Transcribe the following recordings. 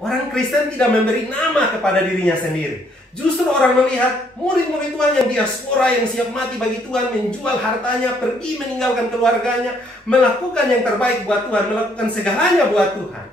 Orang Kristen tidak memberi nama kepada dirinya sendiri. Justru orang melihat murid-murid Tuhan yang diaspora yang siap mati bagi Tuhan, menjual hartanya, pergi meninggalkan keluarganya, melakukan yang terbaik buat Tuhan, melakukan segalanya buat Tuhan.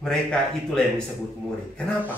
Mereka itulah yang disebut murid. Kenapa?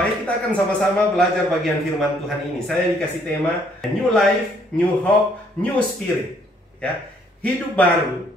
Baik, kita akan sama-sama belajar bagian firman Tuhan ini. Saya dikasih tema New Life, New Hope, New Spirit. Ya, hidup baru,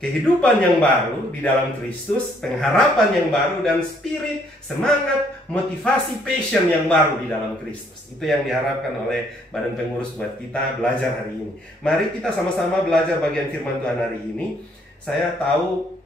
kehidupan yang baru di dalam Kristus, pengharapan yang baru dan spirit, semangat, motivasi, passion yang baru di dalam Kristus. Itu yang diharapkan oleh badan pengurus buat kita belajar hari ini. Mari kita sama-sama belajar bagian firman Tuhan hari ini. Saya tahu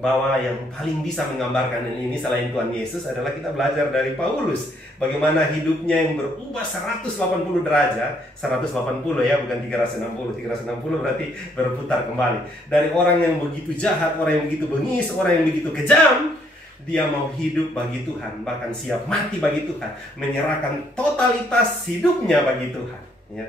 bahwa yang paling bisa menggambarkan ini selain Tuhan Yesus adalah kita belajar dari Paulus. Bagaimana hidupnya yang berubah 180 derajat 180 ya bukan 360 360 berarti berputar kembali. Dari orang yang begitu jahat orang yang begitu bengis orang yang begitu kejam dia mau hidup bagi Tuhan bahkan siap mati bagi Tuhan menyerahkan totalitas hidupnya bagi Tuhan ya.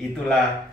Itulah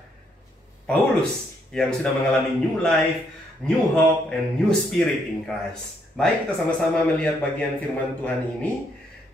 Paulus yang sudah mengalami new life new hope and new spirit in Christ. Baik, kita sama-sama melihat bagian firman Tuhan ini.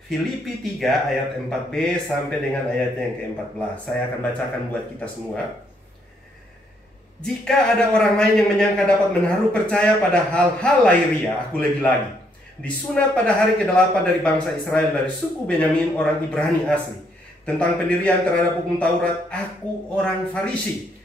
Filipi 3 ayat 4b sampai dengan ayatnya yang ke-14. Saya akan bacakan buat kita semua. Jika ada orang lain yang menyangka dapat menaruh percaya pada hal-hal lahiriah, aku lebih lagi. Disunat pada hari ke-8 dari bangsa Israel dari suku Benyamin orang Ibrani asli. Tentang pendirian terhadap hukum Taurat, aku orang Farisi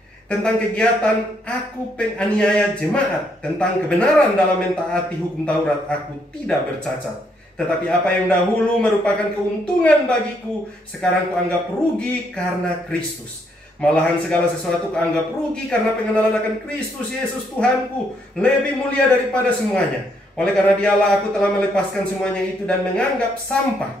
tentang kegiatan aku penganiaya jemaat, tentang kebenaran dalam mentaati hukum Taurat, aku tidak bercacat. Tetapi apa yang dahulu merupakan keuntungan bagiku, sekarang kuanggap rugi karena Kristus. Malahan segala sesuatu kuanggap rugi karena pengenalan akan Kristus Yesus Tuhanku lebih mulia daripada semuanya. Oleh karena dialah aku telah melepaskan semuanya itu dan menganggap sampah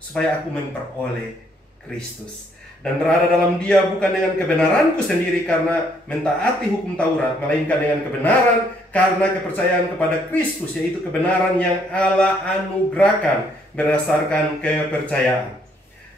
supaya aku memperoleh Kristus dan berada dalam dia bukan dengan kebenaranku sendiri karena mentaati hukum Taurat, melainkan dengan kebenaran karena kepercayaan kepada Kristus, yaitu kebenaran yang Allah anugerahkan berdasarkan kepercayaan.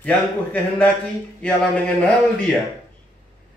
Yang ku kehendaki ialah mengenal dia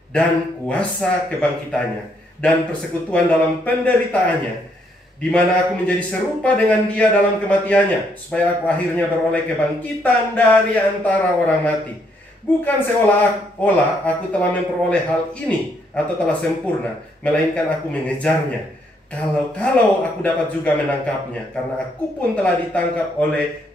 dan kuasa kebangkitannya dan persekutuan dalam penderitaannya, di mana aku menjadi serupa dengan dia dalam kematiannya, supaya aku akhirnya beroleh kebangkitan dari antara orang mati Bukan seolah-olah aku telah memperoleh hal ini atau telah sempurna, melainkan aku mengejarnya. Kalau-kalau aku dapat juga menangkapnya, karena aku pun telah ditangkap oleh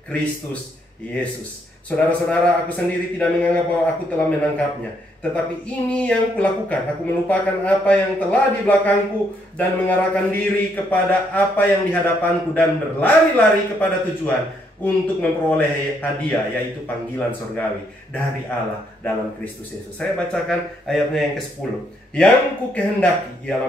Kristus Yesus. Saudara-saudara, aku sendiri tidak menganggap bahwa aku telah menangkapnya. Tetapi ini yang kulakukan. Aku melupakan apa yang telah di belakangku dan mengarahkan diri kepada apa yang di hadapanku dan berlari-lari kepada tujuan untuk memperoleh hadiah yaitu panggilan surgawi dari Allah dalam Kristus Yesus. Saya bacakan ayatnya yang ke-10. Yang ku kehendaki ialah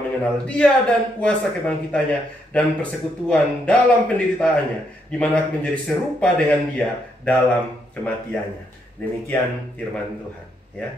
mengenal dia dan kuasa kebangkitannya dan persekutuan dalam penderitaannya di mana aku menjadi serupa dengan dia dalam kematiannya. Demikian firman Tuhan ya.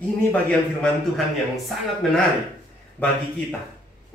Ini bagian firman Tuhan yang sangat menarik bagi kita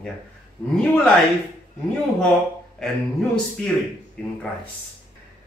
ya. New life, new hope and new spirit in Christ.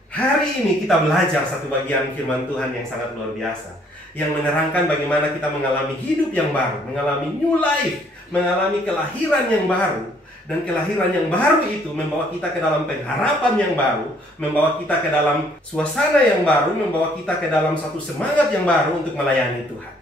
Hari ini kita belajar satu bagian firman Tuhan yang sangat luar biasa Yang menerangkan bagaimana kita mengalami hidup yang baru Mengalami new life Mengalami kelahiran yang baru dan kelahiran yang baru itu membawa kita ke dalam pengharapan yang baru, membawa kita ke dalam suasana yang baru, membawa kita ke dalam satu semangat yang baru untuk melayani Tuhan.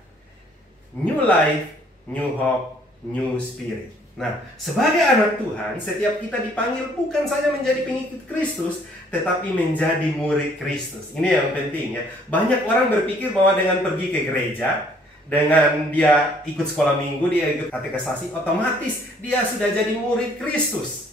New life, new hope, new spirit. Nah, sebagai anak Tuhan, setiap kita dipanggil bukan saja menjadi pengikut Kristus, tetapi menjadi murid Kristus. Ini yang penting ya. Banyak orang berpikir bahwa dengan pergi ke gereja, dengan dia ikut sekolah minggu, dia ikut katekisasi, otomatis dia sudah jadi murid Kristus.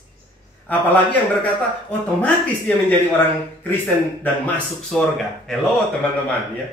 Apalagi yang berkata otomatis dia menjadi orang Kristen dan masuk surga. Hello teman-teman ya.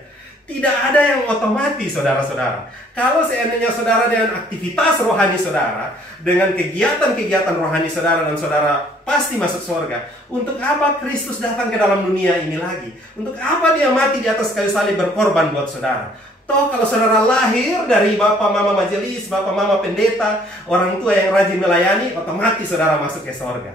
Tidak ada yang otomatis, saudara-saudara. Kalau seandainya saudara dengan aktivitas rohani saudara, dengan kegiatan-kegiatan rohani saudara dan saudara pasti masuk surga. Untuk apa Kristus datang ke dalam dunia ini lagi? Untuk apa dia mati di atas kayu salib berkorban buat saudara? Toh kalau saudara lahir dari bapak mama majelis, bapak mama pendeta, orang tua yang rajin melayani, otomatis saudara masuk ke surga.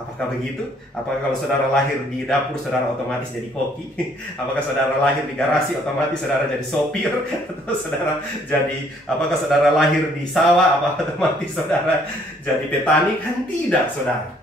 Apakah begitu? Apakah kalau saudara lahir di dapur, saudara otomatis jadi koki? Apakah saudara lahir di garasi, otomatis saudara jadi sopir? Atau saudara jadi, apakah saudara lahir di sawah, apakah otomatis saudara jadi petani? Kan tidak, saudara.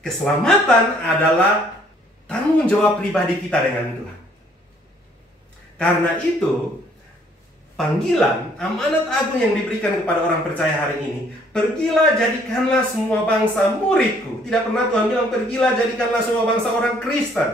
Keselamatan adalah tanggung jawab pribadi kita dengan Tuhan. Karena itu, panggilan amanat agung yang diberikan kepada orang percaya hari ini pergilah jadikanlah semua bangsa muridku. Tidak pernah Tuhan bilang pergilah jadikanlah semua bangsa orang Kristen.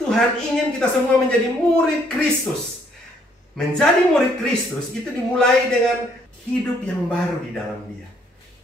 Tuhan ingin kita semua menjadi murid Kristus. Menjadi murid Kristus itu dimulai dengan hidup yang baru di dalam dia.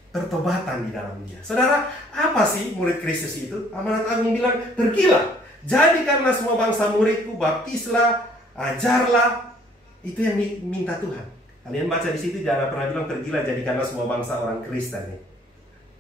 Pertobatan di dalam dia. Saudara apa sih murid Kristus itu? Amanat agung bilang pergilah jadikanlah semua bangsa muridku baptislah ajarlah. Itu yang diminta Tuhan. Kalian baca di situ jangan pernah bilang pergilah jadikanlah semua bangsa orang Kristen nih.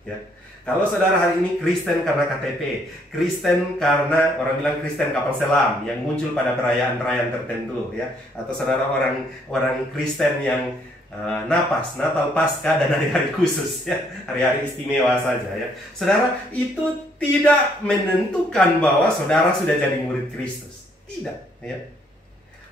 Ya. Kalau saudara hari ini Kristen karena KTP, Kristen karena orang bilang Kristen kapal selam yang muncul pada perayaan-perayaan tertentu ya, atau saudara orang orang Kristen yang uh, napas, Natal, Paskah dan hari-hari khusus ya, hari-hari istimewa saja ya. Saudara, itu tidak menentukan bahwa saudara sudah jadi murid Kristus. Tidak, ya.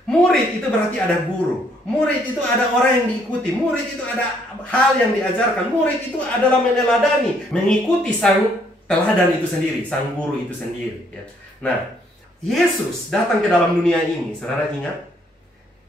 Murid itu berarti ada guru. Murid itu ada orang yang diikuti. Murid itu ada hal yang diajarkan. Murid itu adalah meneladani, mengikuti sang teladan itu sendiri, sang guru itu sendiri. Ya. Nah, Yesus datang ke dalam dunia ini, saudara ingat?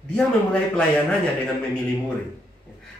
Dia memulai pelayanannya dengan memilih murid.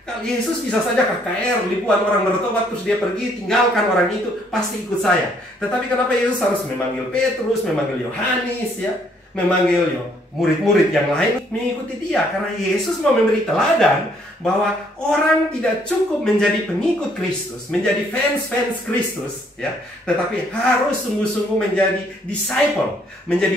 Kalau Yesus bisa saja KKR, ribuan orang bertobat, terus dia pergi, tinggalkan orang itu, pasti ikut saya. Tetapi kenapa Yesus harus memanggil Petrus, memanggil Yohanes, ya? memanggil murid-murid yang lain mengikuti dia karena Yesus mau memberi teladan bahwa orang tidak cukup menjadi pengikut Kristus, menjadi fans-fans Kristus ya, tetapi harus sungguh-sungguh menjadi disciple, menjadi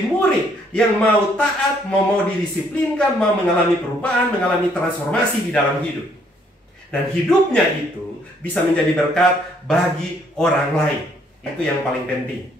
murid yang mau taat, mau mau didisiplinkan, mau mengalami perubahan, mengalami transformasi di dalam hidup. Dan hidupnya itu bisa menjadi berkat bagi orang lain. Itu yang paling penting.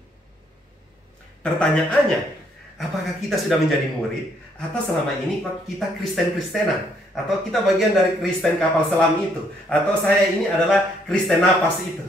Pertanyaannya, Apakah kita sudah menjadi murid atau selama ini kita Kristen-Kristenan atau kita bagian dari Kristen kapal selam itu atau saya ini adalah Kristen napas itu.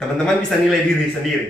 Teman-teman bisa nilai diri sendiri.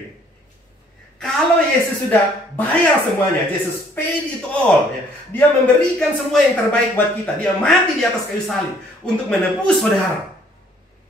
Kalau Yesus sudah bayar semuanya, Yesus paid it all. Ya. Dia memberikan semua yang terbaik buat kita. Dia mati di atas kayu salib untuk menebus saudara.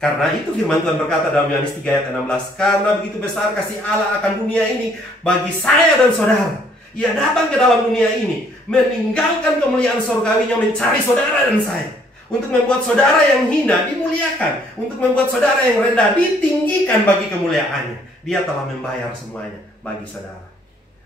Karena itu firman Tuhan berkata dalam Yohanes 3 ayat 16, karena begitu besar kasih Allah akan dunia ini bagi saya dan saudara ia datang ke dalam dunia ini, meninggalkan kemuliaan surgawinya mencari saudara dan saya. Untuk membuat saudara yang hina dimuliakan. Untuk membuat saudara yang rendah ditinggikan bagi kemuliaannya. Dia telah membayar semuanya bagi saudara.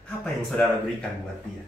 Apa yang saudara berikan buat dia?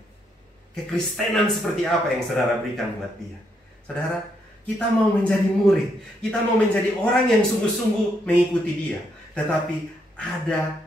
Kekristenan seperti apa yang saudara berikan buat dia? Saudara, kita mau menjadi murid. Kita mau menjadi orang yang sungguh-sungguh mengikuti dia. Tetapi ada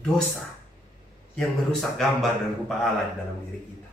dosa yang merusak gambar dan rupa Allah di dalam diri kita.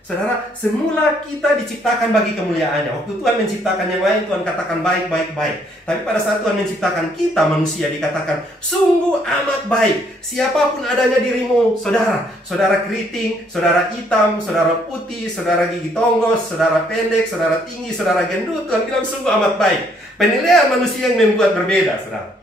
Saudara, semula kita diciptakan bagi kemuliaannya. Waktu Tuhan menciptakan yang lain, Tuhan katakan baik, baik, baik. Tapi pada saat Tuhan menciptakan kita manusia, dikatakan sungguh amat baik. Siapa pun adanya dirimu, saudara. Saudara keriting, saudara hitam, saudara putih, saudara gigi tonggos, saudara pendek, saudara tinggi, saudara gendut. Tuhan bilang sungguh amat baik. Penilaian manusia yang membuat berbeda, saudara.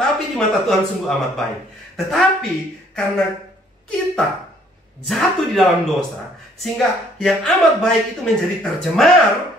Tapi di mata Tuhan sungguh amat baik. Tetapi karena kita jatuh di dalam dosa sehingga yang amat baik itu menjadi tercemar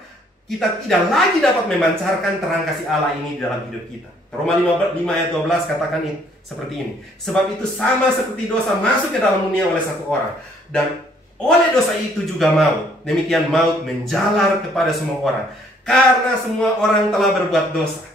kita tidak lagi dapat memancarkan terang kasih Allah ini di dalam hidup kita. Roma 5, 5 ayat 12 katakan ini, seperti ini. Sebab itu sama seperti dosa masuk ke dalam dunia oleh satu orang. Dan oleh dosa itu juga maut. Demikian maut menjalar kepada semua orang. Karena semua orang telah berbuat dosa.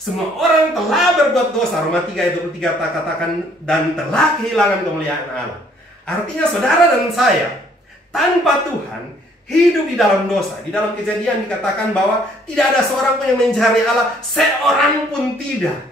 Semua orang telah berbuat dosa. Roma 3 ayat 23 katakan dan telah kehilangan kemuliaan Allah. Artinya saudara dan saya tanpa Tuhan hidup di dalam dosa. Di dalam kejadian dikatakan bahwa tidak ada seorang pun yang mencari Allah, seorang pun tidak.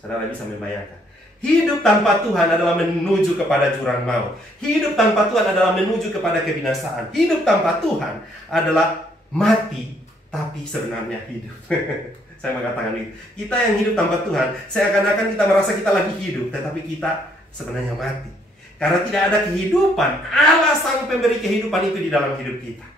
Saudara bisa membayangkan. Hidup tanpa Tuhan adalah menuju kepada jurang maut. Hidup tanpa Tuhan adalah menuju kepada kebinasaan. Hidup tanpa Tuhan adalah mati, tapi sebenarnya hidup. Saya mengatakan itu. Kita yang hidup tanpa Tuhan, saya akan-akan kita merasa kita lagi hidup, tetapi kita sebenarnya mati. Karena tidak ada kehidupan, Allah sang pemberi kehidupan itu di dalam hidup kita.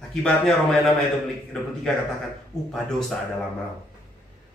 Akibatnya Roma 6 ayat 23 katakan, upah dosa adalah maut.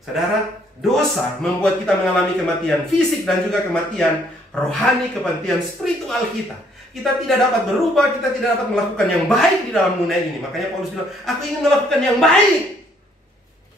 Saudara, dosa membuat kita mengalami kematian fisik dan juga kematian rohani, kematian spiritual kita. Kita tidak dapat berubah, kita tidak dapat melakukan yang baik di dalam dunia ini. Makanya Paulus bilang, aku ingin melakukan yang baik.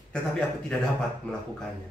Tetapi aku tidak dapat melakukannya.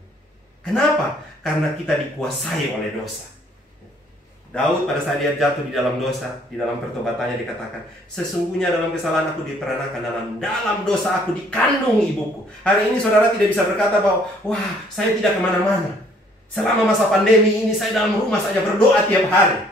Kenapa? Karena kita dikuasai oleh dosa. Daud pada saat dia jatuh di dalam dosa, di dalam pertobatannya dikatakan, sesungguhnya dalam kesalahan aku diperanakan dalam dalam dosa aku dikandung ibuku. Hari ini saudara tidak bisa berkata bahwa, wah saya tidak ke mana-mana. Selama masa pandemi ini saya dalam rumah saja berdoa tiap hari.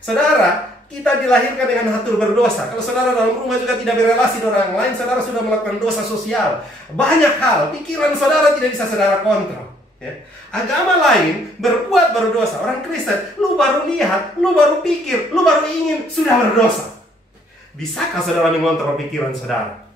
Saudara, kita dilahirkan dengan hatur berdosa. Kalau saudara dalam rumah juga tidak berrelasi dengan orang lain, saudara sudah melakukan dosa sosial. Banyak hal, pikiran saudara tidak bisa saudara kontrol. Ya. Agama lain berbuat berdosa. Orang Kristen, lu baru lihat, lu baru pikir, lu baru ingin, sudah berdosa. Bisakah saudara mengontrol pikiran saudara?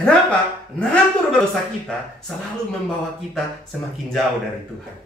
Kenapa? Natur berdosa kita selalu membawa kita semakin jauh dari Tuhan.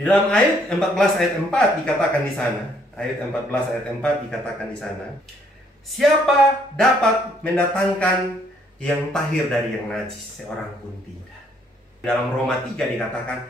Di dalam ayat 14 ayat 4 dikatakan di sana, ayat 14 ayat 4 dikatakan di sana, siapa dapat mendatangkan yang tahir dari yang najis? Seorang pun tidak. Dalam Roma 3 dikatakan,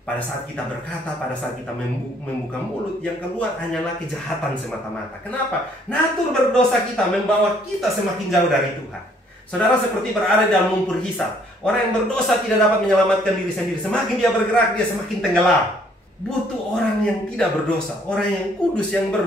pada saat kita berkata, pada saat kita membuka mulut, yang keluar hanyalah kejahatan semata-mata. Kenapa? Natur berdosa kita membawa kita semakin jauh dari Tuhan. Saudara seperti berada dalam lumpur hisap. Orang yang berdosa tidak dapat menyelamatkan diri sendiri. Semakin dia bergerak, dia semakin tenggelam. Butuh orang yang tidak berdosa, orang yang kudus, yang ber,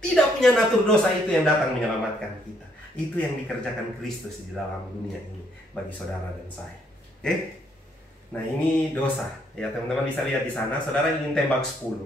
tidak punya natur dosa itu yang datang menyelamatkan kita. Itu yang dikerjakan Kristus di dalam dunia ini bagi saudara dan saya. Oke? Nah ini dosa ya teman-teman bisa lihat di sana saudara ingin tembak 10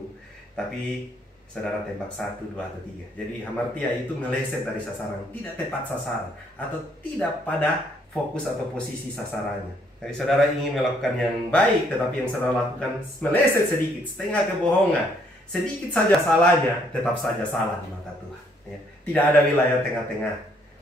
tapi saudara tembak 1, 2, atau 3 jadi hamartia itu meleset dari sasaran tidak tepat sasaran atau tidak pada fokus atau posisi sasarannya jadi saudara ingin melakukan yang baik tetapi yang saudara lakukan meleset sedikit setengah kebohongan sedikit saja salahnya tetap saja salah di mata Tuhan ya. tidak ada wilayah tengah-tengah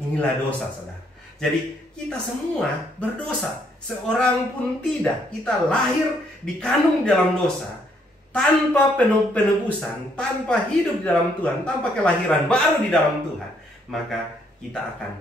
inilah dosa saudara jadi kita semua berdosa. Seorang pun tidak. Kita lahir dikandung dalam dosa. Tanpa penebusan, tanpa hidup di dalam Tuhan, tanpa kelahiran baru di dalam Tuhan. Maka kita akan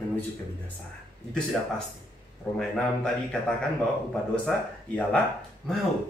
menuju kebinasaan. Itu sudah pasti. Roma 6 tadi katakan bahwa upah dosa ialah maut.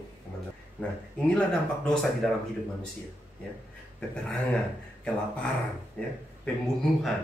Nah, inilah dampak dosa di dalam hidup manusia. Ya. Peperangan, kelaparan, ya, pembunuhan,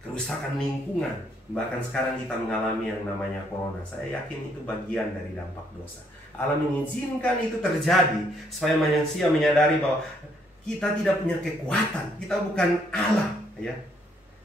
kerusakan lingkungan. Bahkan sekarang kita mengalami yang namanya corona. Saya yakin itu bagian dari dampak dosa. Allah mengizinkan itu terjadi supaya manusia menyadari bahwa kita tidak punya kekuatan, kita bukan Allah, ya.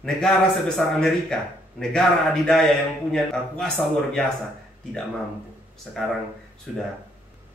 Negara sebesar Amerika, negara adidaya yang punya kuasa luar biasa tidak mampu. Sekarang sudah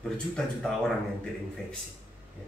berjuta-juta orang yang terinfeksi. Ya.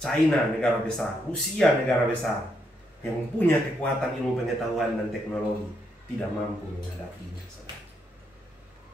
China negara besar, Rusia negara besar, yang punya kekuatan ilmu pengetahuan dan teknologi tidak mampu menghadapinya.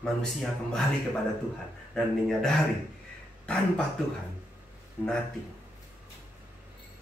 Manusia kembali kepada Tuhan dan menyadari tanpa Tuhan nothing.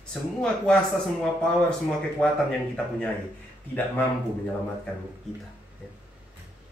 Semua kuasa, semua power, semua kekuatan yang kita punyai tidak mampu menyelamatkan kita. Ya.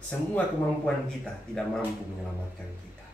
Semua kemampuan kita tidak mampu menyelamatkan kita.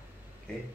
Oke?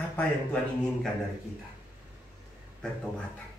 Apa yang Tuhan inginkan dari kita? Pertobatan.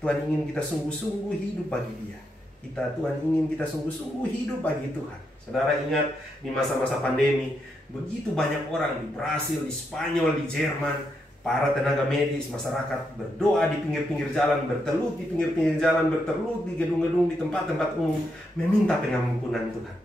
Tuhan ingin kita sungguh-sungguh hidup bagi dia. Kita Tuhan ingin kita sungguh-sungguh hidup bagi Tuhan. Saudara ingat di masa-masa pandemi, begitu banyak orang di Brasil, di Spanyol, di Jerman, para tenaga medis, masyarakat berdoa di pinggir-pinggir jalan, bertelut di pinggir-pinggir jalan, bertelut di gedung-gedung, di tempat-tempat umum, meminta pengampunan Tuhan.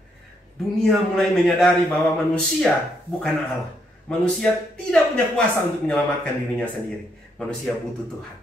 Dunia mulai menyadari bahwa manusia bukan Allah. Manusia tidak punya kuasa untuk menyelamatkan dirinya sendiri. Manusia butuh Tuhan.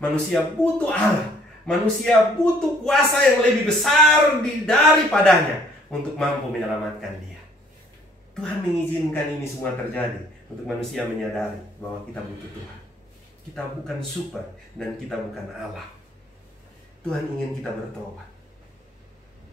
Manusia butuh Allah. Manusia butuh kuasa yang lebih besar daripadanya untuk mampu menyelamatkan dia. Tuhan mengizinkan ini semua terjadi untuk manusia menyadari bahwa kita butuh Tuhan. Kita bukan super dan kita bukan Allah. Tuhan ingin kita bertobat.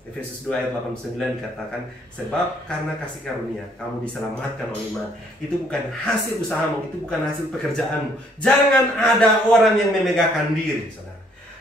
Efesus 2 ayat 89 dikatakan sebab karena kasih karunia kamu diselamatkan oleh iman itu bukan hasil usahamu itu bukan hasil pekerjaanmu jangan ada orang yang memegahkan diri saudara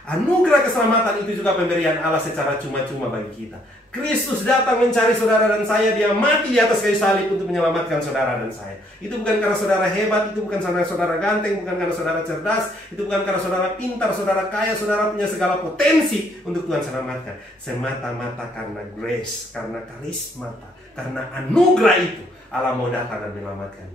Anugerah keselamatan itu juga pemberian Allah secara cuma-cuma bagi kita. Kristus datang mencari saudara dan saya, dia mati di atas kayu salib untuk menyelamatkan saudara dan saya. Itu bukan karena saudara hebat, itu bukan karena saudara ganteng, bukan karena saudara cerdas, itu bukan karena saudara pintar, saudara kaya, saudara punya segala potensi untuk Tuhan selamatkan. Semata-mata karena grace, karena karisma, karena anugerah itu Allah mau datang dan menyelamatkan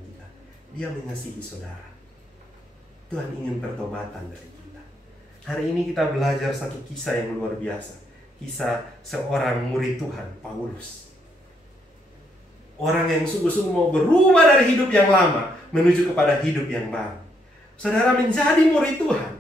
kita. Dia mengasihi saudara. Tuhan ingin pertobatan dari kita. Hari ini kita belajar satu kisah yang luar biasa. Kisah seorang murid Tuhan, Paulus. Orang yang sungguh-sungguh mau berubah dari hidup yang lama menuju kepada hidup yang baru. Saudara menjadi murid Tuhan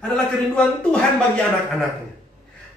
adalah kerinduan Tuhan bagi anak-anaknya.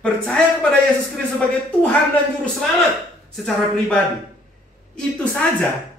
Percaya kepada Yesus Kristus sebagai Tuhan dan Juru Selamat secara pribadi. Itu saja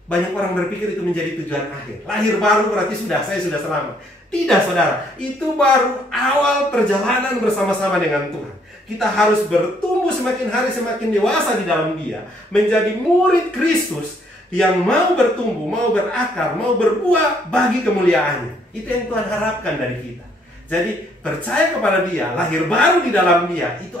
banyak orang berpikir itu menjadi tujuan akhir. Lahir baru berarti sudah, saya sudah selamat. Tidak saudara, itu baru awal perjalanan bersama-sama dengan Tuhan. Kita harus bertumbuh semakin hari semakin dewasa di dalam dia. Menjadi murid Kristus yang mau bertumbuh, mau berakar, mau berbuah bagi kemuliaannya. Itu yang Tuhan harapkan dari kita. Jadi percaya kepada dia, lahir baru di dalam dia, itu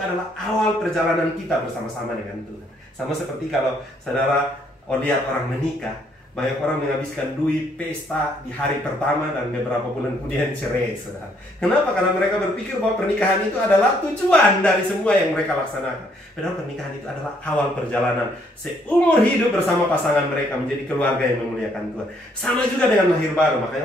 adalah awal perjalanan kita bersama-sama dengan Tuhan. Sama seperti kalau saudara lihat orang menikah, banyak orang menghabiskan duit pesta di hari pertama dan beberapa bulan kemudian cerai, saudara. Kenapa? Karena mereka berpikir bahwa pernikahan itu adalah tujuan dari semua yang mereka laksanakan. Padahal pernikahan itu adalah awal perjalanan seumur hidup bersama pasangan mereka menjadi keluarga yang memuliakan Tuhan. Sama juga dengan lahir baru. Makanya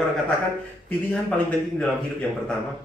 orang katakan pilihan paling penting dalam hidup yang pertama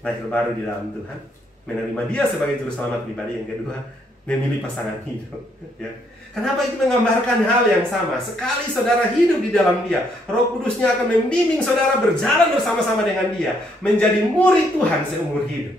lahir baru di dalam Tuhan, menerima Dia sebagai juru selamat pribadi. Yang kedua, memilih pasangan hidup. ya. Kenapa itu menggambarkan hal yang sama? Sekali saudara hidup di dalam dia, roh kudusnya akan membimbing saudara berjalan bersama-sama dengan dia. Menjadi murid Tuhan seumur hidup.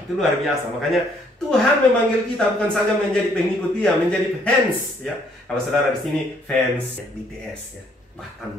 Itu luar biasa. Makanya Tuhan memanggil kita bukan saja menjadi pengikut dia, menjadi fans. ya. Kalau saudara di sini fans ya, BTS ya. Bahkan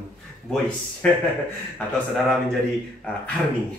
boys. Atau saudara menjadi uh, army.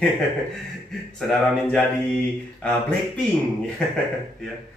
saudara menjadi uh, Blackpink. ya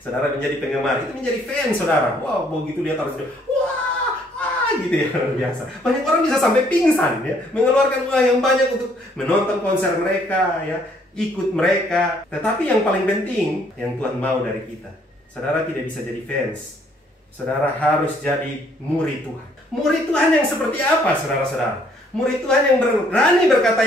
saudara menjadi penggemar. Itu menjadi fans saudara. Wow begitu lihat harus wah ah, gitu ya. Luar biasa. Banyak orang bisa sampai pingsan ya. Mengeluarkan uang yang banyak untuk menonton konser mereka ya. Ikut mereka. Tetapi yang paling penting yang Tuhan mau dari kita. Saudara tidak bisa jadi fans. Saudara harus jadi murid Tuhan. Murid Tuhan yang seperti apa saudara-saudara? Murid Tuhan yang berani berkata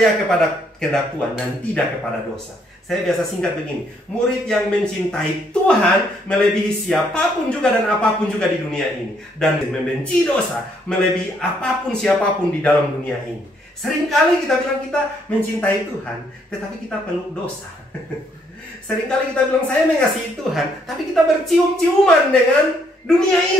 ya kepada kehendak dan tidak kepada dosa saya biasa singkat begini, murid yang mencintai Tuhan melebihi siapa pun juga dan apa pun juga di dunia ini. Dan membenci dosa melebihi apa pun siapa pun di dalam dunia ini. Seringkali kita bilang kita mencintai Tuhan, tetapi kita peluk dosa. Seringkali kita bilang saya mengasihi Tuhan, tapi kita bercium-ciuman dengan dunia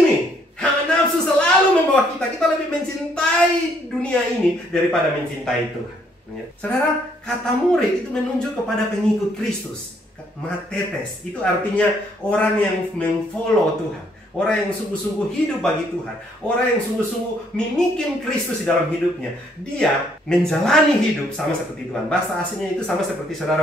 ini. Hawa nafsu selalu membawa kita. Kita lebih mencintai dunia ini daripada mencintai Tuhan. Ya. Saudara, kata murid itu menunjuk kepada pengikut Kristus. Matetes itu artinya orang yang memfollow Tuhan. Orang yang sungguh-sungguh hidup bagi Tuhan. Orang yang sungguh-sungguh mimikin Kristus di dalam hidupnya. Dia menjalani hidup sama seperti Tuhan. Bahasa aslinya itu sama seperti saudara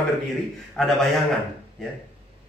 berdiri, ada bayangan. Ya.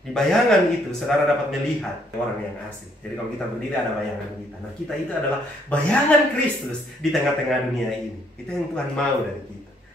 Di bayangan itu saudara dapat melihat orang yang asli. Jadi kalau kita berdiri ada bayangan kita. Nah kita itu adalah bayangan Kristus di tengah-tengah dunia ini. Itu yang Tuhan mau dari kita.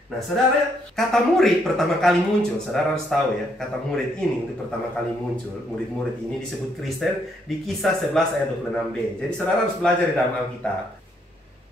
Nah, saudara, kata murid pertama kali muncul, saudara harus tahu ya, kata murid ini untuk pertama kali muncul, murid-murid ini disebut Kristen di kisah 11 ayat 26b. Jadi saudara harus belajar di dalam Alkitab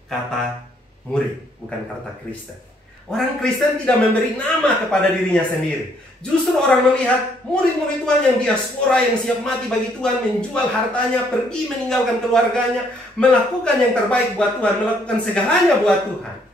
kata murid, bukan kata Kristen. Orang Kristen tidak memberi nama kepada dirinya sendiri. Justru orang melihat murid-murid Tuhan yang diaspora yang siap mati bagi Tuhan, menjual hartanya, pergi meninggalkan keluarganya, melakukan yang terbaik buat Tuhan, melakukan segalanya buat Tuhan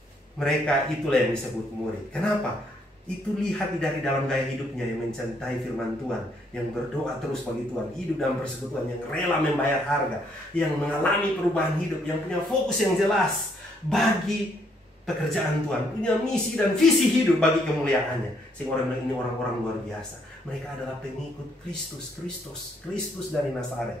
mereka itulah yang disebut murid. Kenapa? Itu lihat dari dalam gaya hidupnya yang mencintai firman Tuhan, yang berdoa terus bagi Tuhan, hidup dalam persekutuan, yang rela membayar harga, yang mengalami perubahan hidup, yang punya fokus yang jelas bagi pekerjaan Tuhan, punya misi dan visi hidup bagi kemuliaannya. Sehingga orang ini orang-orang luar biasa. Mereka adalah pengikut Kristus, Kristus, Kristus dari Nazaret.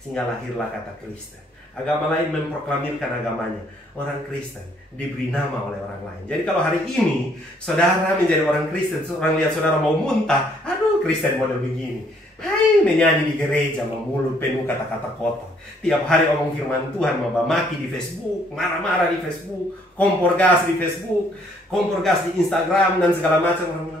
Sehingga lahirlah kata Kristen. Agama lain memproklamirkan agamanya. Orang Kristen diberi nama oleh orang lain. Jadi kalau hari ini saudara menjadi orang Kristen, orang lihat saudara mau muntah, aduh Kristen model begini. Hai menyanyi di gereja mulut penuh kata-kata kotor. Tiap hari omong firman Tuhan maki di Facebook, marah-marah di Facebook, kompor gas di Facebook, kompor gas di Instagram dan segala macam orang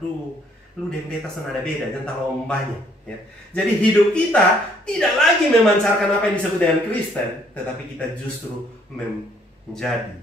aduh, lu beta senada beda, jangan terlalu banyak. Ya. Jadi hidup kita tidak lagi memancarkan apa yang disebut dengan Kristen, tetapi kita justru menjadi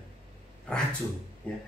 racun, ya.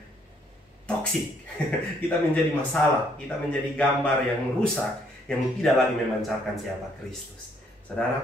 toksik. kita menjadi masalah, kita menjadi gambar yang rusak, yang tidak lagi memancarkan siapa Kristus. Saudara,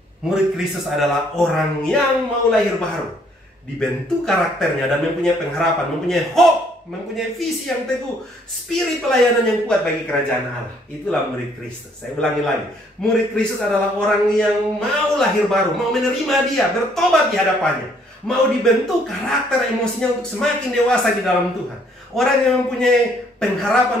murid Kristus adalah orang yang mau lahir baru, dibentuk karakternya dan mempunyai pengharapan, mempunyai hope, mempunyai visi yang teguh, spirit pelayanan yang kuat bagi kerajaan Allah. Itulah murid Kristus. Saya ulangi lagi, murid Kristus adalah orang yang mau lahir baru, mau menerima Dia, bertobat di hadapannya, mau dibentuk karakter emosinya untuk semakin dewasa di dalam Tuhan. Orang yang mempunyai pengharapan,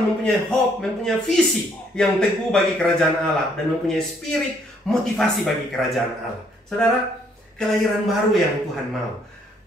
mempunyai hope, mempunyai visi yang teguh bagi kerajaan Allah dan mempunyai spirit motivasi bagi kerajaan Allah. Saudara, kelahiran baru yang Tuhan mau.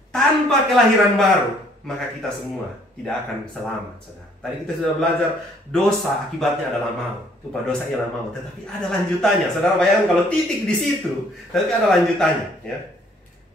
Tanpa kelahiran baru, maka kita semua tidak akan selamat, saudara. Tadi kita sudah belajar dosa akibatnya adalah mau. Lupa dosa ialah mau, tetapi ada lanjutannya. Saudara bayangkan kalau titik di situ, tapi ada lanjutannya, ya.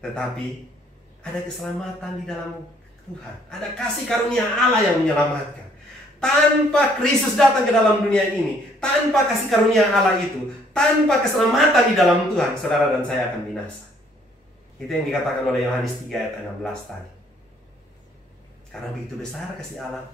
Tetapi ada keselamatan di dalam Tuhan. Ada kasih karunia Allah yang menyelamatkan. Tanpa Kristus datang ke dalam dunia ini, tanpa kasih karunia Allah itu, tanpa keselamatan di dalam Tuhan, saudara dan saya akan binasa. Itu yang dikatakan oleh Yohanes 3 ayat 16 tadi. Karena begitu besar kasih Allah,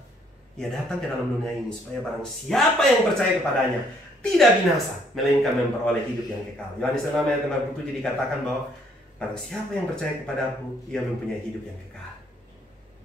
ia datang ke dalam dunia ini supaya barang siapa yang percaya kepadanya tidak binasa, melainkan memperoleh hidup yang kekal. Yohanes 6 ayat 57 dikatakan bahwa barang siapa yang percaya kepadaku, ia mempunyai hidup yang kekal.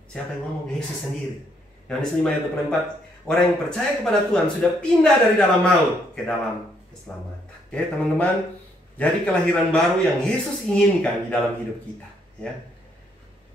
Siapa yang ngomong? Yesus sendiri. Yohanes 5 ayat 24. Orang yang percaya kepada Tuhan sudah pindah dari dalam maut ke dalam keselamatan. Oke, teman-teman. Jadi kelahiran baru yang Yesus inginkan di dalam hidup kita. Ya.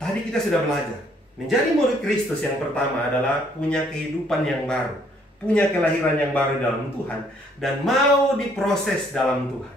Tadi kita sudah belajar. Menjadi murid Kristus yang pertama adalah punya kehidupan yang baru. Punya kelahiran yang baru dalam Tuhan. Dan mau diproses dalam Tuhan.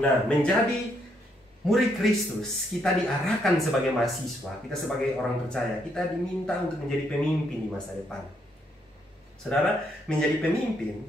Nah, menjadi murid Kristus, kita diarahkan sebagai mahasiswa, kita sebagai orang percaya, kita diminta untuk menjadi pemimpin di masa depan. Saudara, menjadi pemimpin,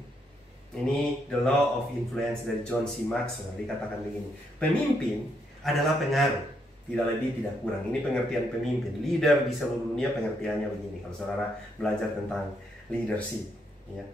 ini the law of influence dari John C. Maxwell dikatakan begini. Pemimpin adalah pengaruh, tidak lebih tidak kurang. Ini pengertian pemimpin. Leader di seluruh dunia pengertiannya begini. Kalau saudara belajar tentang leadership, ya.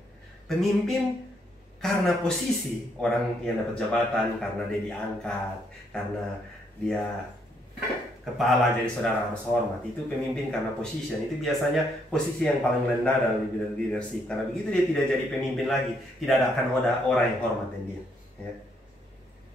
Pemimpin karena posisi orang yang dapat jabatan karena dia diangkat karena dia kepala jadi saudara harus hormat itu pemimpin karena posisi itu biasanya posisi yang paling rendah dalam leadership karena begitu dia tidak jadi pemimpin lagi tidak ada akan ada orang yang hormatin dia ya.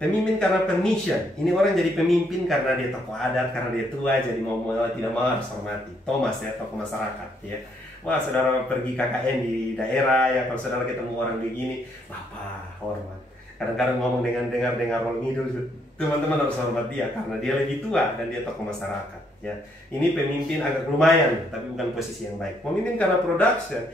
Pemimpin karena permission ini orang jadi pemimpin karena dia tokoh adat karena dia tua jadi mau, mau tidak mau harus hormati Thomas ya tokoh masyarakat ya Wah, saudara pergi KKN di daerah ya kalau saudara ketemu orang begini, apa hormat. Kadang-kadang ngomong dengan dengar-dengar orang ngidul, teman-teman harus hormat dia karena dia lebih tua dan dia tokoh masyarakat. Ya, ini pemimpin agak lumayan, tapi bukan posisi yang baik. Pemimpin karena production,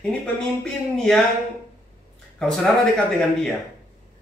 ini pemimpin yang kalau saudara dekat dengan dia,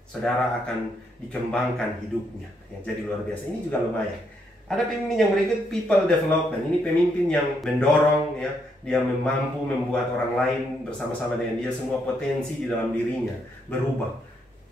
saudara akan dikembangkan hidupnya. Ya, jadi luar biasa. Ini juga lumayan. Ada pemimpin yang berikut people development. Ini pemimpin yang mendorong ya, dia mampu membuat orang lain bersama-sama dengan dia semua potensi di dalam dirinya berubah.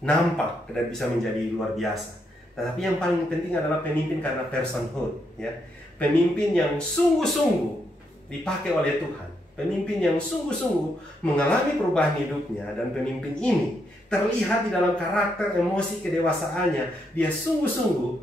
Nampak dan bisa menjadi luar biasa. Tetapi yang paling penting adalah pemimpin karena personhood ya. Pemimpin yang sungguh-sungguh dipakai oleh Tuhan. Pemimpin yang sungguh-sungguh mengalami perubahan hidupnya dan pemimpin ini terlihat di dalam karakter, emosi, kedewasaannya. Dia sungguh-sungguh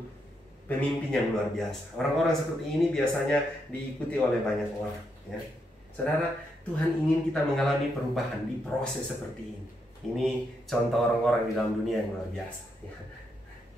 pemimpin yang luar biasa. Orang-orang seperti ini biasanya diikuti oleh banyak orang. Ya. Saudara, Tuhan ingin kita mengalami perubahan di proses seperti ini. Ini contoh orang-orang di dalam dunia yang luar biasa. Ya.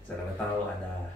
Saudara tahu ada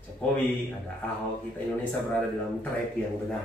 Jokowi, ada Ahok, kita Indonesia berada dalam track yang benar.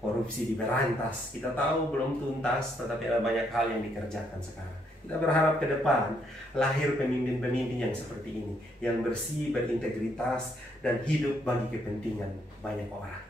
Korupsi diberantas, kita tahu belum tuntas, tetapi ada banyak hal yang dikerjakan sekarang. Kita berharap ke depan lahir pemimpin-pemimpin yang seperti ini, yang bersih, berintegritas, dan hidup bagi kepentingan banyak orang.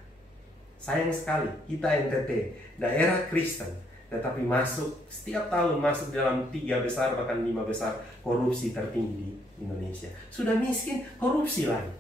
Sayang sekali, kita NTT, daerah Kristen, tetapi masuk setiap tahun masuk dalam tiga besar bahkan lima besar korupsi tertinggi di Indonesia. Sudah miskin, korupsi lagi.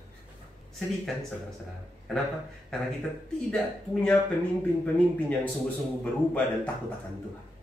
Sedih kan saudara-saudara? Kenapa? Karena kita tidak punya pemimpin-pemimpin yang sungguh-sungguh berubah dan takut akan Tuhan.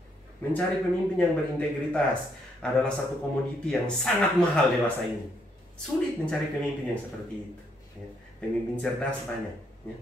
Mencari pemimpin yang berintegritas adalah satu komoditi yang sangat mahal di masa ini. Sulit mencari pemimpin yang seperti itu. Ya. Pemimpin cerdas banyak, ya.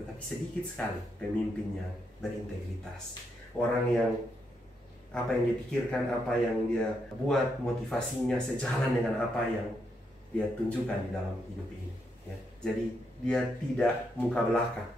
tetapi sedikit sekali pemimpin yang berintegritas. Orang yang apa yang dia pikirkan, apa yang dia buat, motivasinya sejalan dengan apa yang dia tunjukkan di dalam hidup ini. Ya. Jadi dia tidak muka belakang.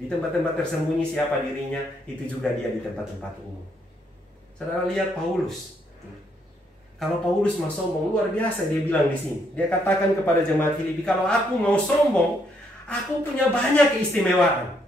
Di tempat-tempat tersembunyi siapa dirinya, itu juga dia di tempat-tempat umum. Saudara lihat Paulus. Kalau Paulus mau sombong, luar biasa dia bilang di sini. Dia katakan kepada jemaat Filipi, kalau aku mau sombong, aku punya banyak keistimewaan.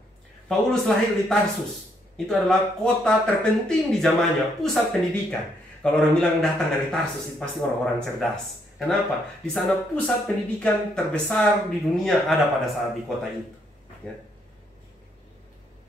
Paulus lahir di Tarsus. Itu adalah kota terpenting di zamannya, pusat pendidikan. Kalau orang bilang datang dari Tarsus, itu pasti orang-orang cerdas. Kenapa? Di sana pusat pendidikan terbesar di dunia ada pada saat di kota itu. Ya.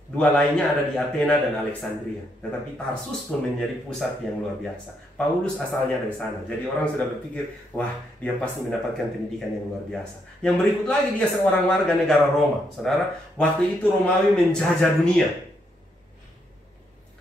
Dua lainnya ada di Athena dan Alexandria. Tetapi Tarsus pun menjadi pusat yang luar biasa. Paulus asalnya dari sana. Jadi orang sudah berpikir, wah dia pasti mendapatkan pendidikan yang luar biasa. Yang berikut lagi dia seorang warga negara Roma. Saudara, waktu itu Romawi menjajah dunia.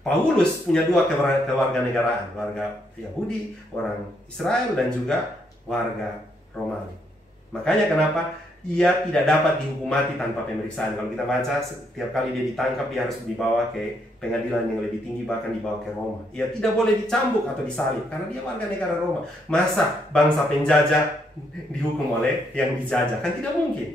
Paulus punya dua keluarga negaraan. Warga Yahudi, orang Israel, dan juga warga Romawi. Makanya kenapa ia tidak dapat dihukum mati tanpa pemeriksaan. Kalau kita baca, setiap kali dia ditangkap, dia harus dibawa ke pengadilan yang lebih tinggi, bahkan dibawa ke Roma. Ia tidak boleh dicambuk atau disalib, karena dia warga negara Roma. Masa bangsa penjajah dihukum oleh yang dijajah? Kan tidak mungkin.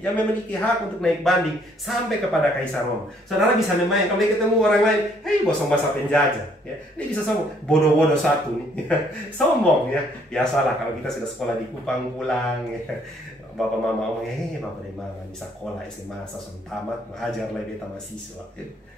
Ia memiliki hak untuk naik banding sampai kepada Kaisar Roma. Saudara bisa memain, kalau dia ketemu orang lain, hei bosong bahasa penjajah. Ya, dia bisa sombong, bodoh-bodoh satu nih. sombong ya. Biasalah kalau kita sudah sekolah di Kupang pulang, ya bapak mama ngomong eh bapak dan mama di sekolah SMA sasong tamat mengajar lagi beta mahasiswa.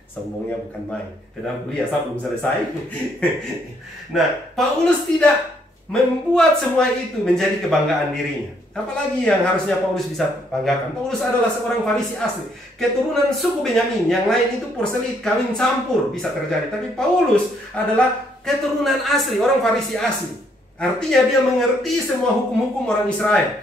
Sombongnya bukan main. Dalam kuliah saya belum selesai. Nah Paulus tidak membuat semua itu menjadi kebanggaan dirinya. Apalagi yang harusnya Paulus bisa banggakan. Paulus adalah seorang farisi asli. Keturunan suku Benyamin yang lain itu porselit kawin campur bisa terjadi. Tapi Paulus adalah keturunan asli orang farisi asli. Artinya dia mengerti semua hukum-hukum orang Israel.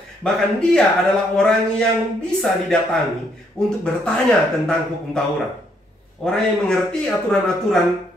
Bahkan dia adalah orang yang bisa didatangi untuk bertanya tentang hukum Taurat. Orang yang mengerti aturan-aturan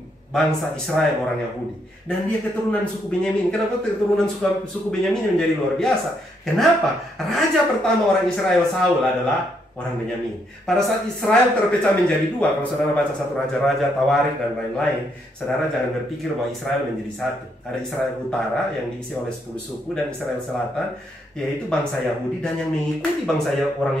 bangsa Israel, orang Yahudi. Dan dia keturunan suku Benyamin. Kenapa keturunan suku, suku Benyamin menjadi luar biasa? Kenapa? Raja pertama orang Israel Saul adalah orang Benyamin. Pada saat Israel terpecah menjadi dua, kalau saudara baca satu raja-raja, Tawarik dan lain-lain, saudara jangan berpikir bahwa Israel menjadi satu. Ada Israel Utara yang diisi oleh 10 suku dan Israel Selatan, yaitu bangsa Yahudi dan yang mengikuti bangsa ya-, orang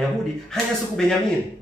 Yahudi hanya suku Benyamin.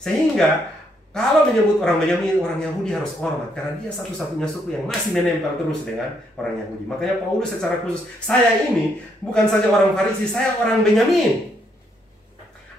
Sehingga kalau menyebut orang Benyamin, orang Yahudi harus hormat karena dia satu-satunya suku yang masih menempel terus dengan orang Yahudi. Makanya Paulus secara khusus, saya ini bukan saja orang Farisi, saya orang Benyamin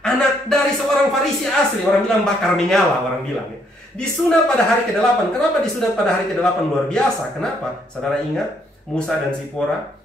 anak dari seorang Farisi asli. Orang bilang bakar menyala, orang bilang ya. Disunat pada hari ke-8. Kenapa disunat pada hari ke-8 luar biasa? Kenapa? Saudara ingat Musa dan Zipora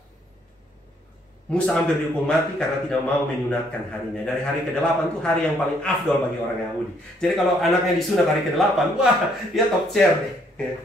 Musa hampir dihukum mati karena tidak mau menyunatkan harinya. Dari hari ke-8 itu hari yang paling afdol bagi orang Yahudi. Jadi kalau anaknya disunat hari ke-8, wah, dia top chair deh.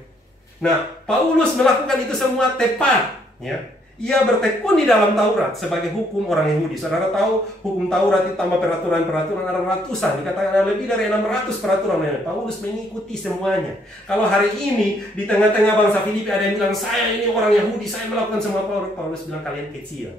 Nah, Paulus melakukan itu semua tepat, ya. Ia bertekun di dalam Taurat sebagai hukum orang Yahudi. Saudara tahu hukum Taurat itu tambah peraturan-peraturan ada ratusan. Dikatakan ada lebih dari 600 peraturan. Paulus mengikuti semuanya. Kalau hari ini di tengah-tengah bangsa Filipi ada yang bilang saya ini orang Yahudi, saya melakukan semua Paulus. Paulus bilang kalian kecil.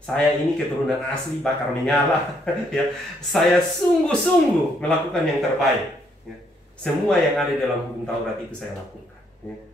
Saya ini keturunan asli bakar menyala. ya, saya sungguh-sungguh melakukan yang terbaik. Ya. Semua yang ada dalam hukum Taurat itu saya lakukan. Ya.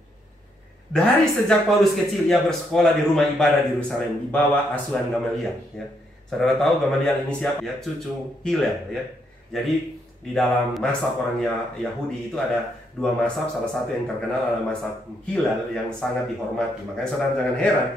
Dari sejak Paulus kecil ia bersekolah di rumah ibadah di Yerusalem di bawah asuhan Gamaliel ya. Saudara tahu Gamaliel ini siapa ya? Cucu Hillel ya. Jadi di dalam masa orang Yahudi itu ada dua masa, salah satu yang terkenal adalah masa Hillel yang sangat dihormati. Makanya saudara jangan heran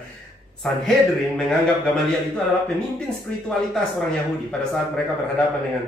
Sanhedrin menganggap Gamaliel itu adalah pemimpin spiritualitas orang Yahudi pada saat mereka berhadapan dengan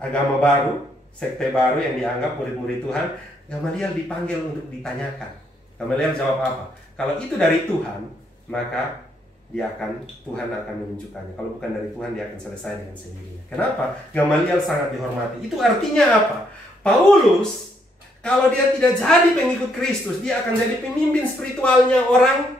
agama baru, sekte baru yang dianggap murid-murid Tuhan, Gamaliel dipanggil untuk ditanyakan Gamaliel jawab apa? Kalau itu dari Tuhan, maka dia akan Tuhan akan menunjukkannya. Kalau bukan dari Tuhan, dia akan selesai dengan sendirinya. Kenapa? Gamaliel sangat dihormati. Itu artinya apa? Paulus, kalau dia tidak jadi pengikut Kristus, dia akan jadi pemimpin spiritualnya orang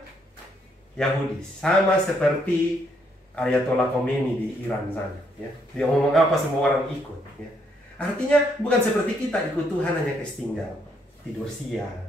Yahudi. Sama seperti Ayatollah Khomeini di Iran sana. Ya. Dia ngomong apa semua orang ikut. Ya. Artinya bukan seperti kita ikut Tuhan hanya kestinggal, tidur siang,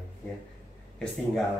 ya tinggal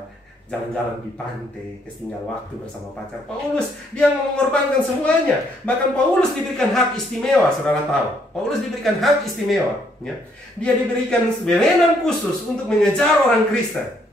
jalan-jalan di pantai, tinggal waktu bersama pacar. Paulus dia mengorbankan semuanya. Bahkan Paulus diberikan hak istimewa, saudara tahu. Paulus diberikan hak istimewa. ya. Dia diberikan wewenang khusus untuk mengejar orang Kristen.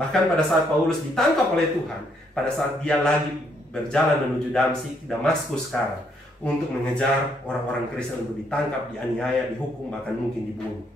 Bahkan pada saat Paulus ditangkap oleh Tuhan, pada saat dia lagi berjalan menuju Damsik, Damaskus sekarang, untuk mengejar orang-orang Kristen untuk ditangkap, dianiaya, dihukum, bahkan mungkin dibunuh.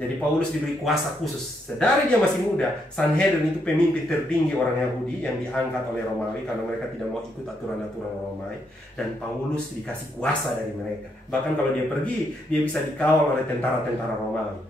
Jadi Paulus diberi kuasa khusus. Sedari dia masih muda, Sanhedrin itu pemimpin tertinggi orang Yahudi yang diangkat oleh Romawi karena mereka tidak mau ikut aturan-aturan Romawi. Dan Paulus dikasih kuasa dari mereka. Bahkan kalau dia pergi, dia bisa dikawal oleh tentara-tentara Romawi.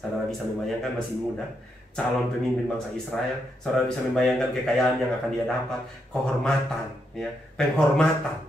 Saudara bisa membayangkan masih muda, calon pemimpin bangsa Israel. Saudara bisa membayangkan kekayaan yang akan dia dapat, kehormatan, ya, penghormatan.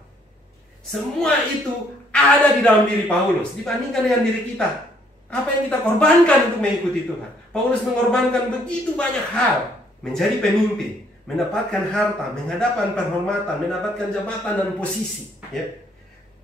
Semua itu ada di dalam diri Paulus dibandingkan dengan diri kita. Apa yang kita korbankan untuk mengikuti Tuhan? Paulus mengorbankan begitu banyak hal. Menjadi pemimpin, mendapatkan harta, menghadapkan penghormatan, mendapatkan jabatan dan posisi. Ya.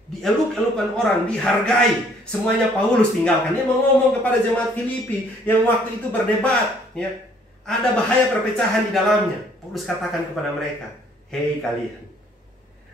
Dieluk-elukan orang, dihargai. Semuanya Paulus tinggalkan. Dia mau ngomong kepada jemaat Filipi yang waktu itu berdebat. Ya. Ada bahaya perpecahan di dalamnya. Paulus katakan kepada mereka, Hei kalian,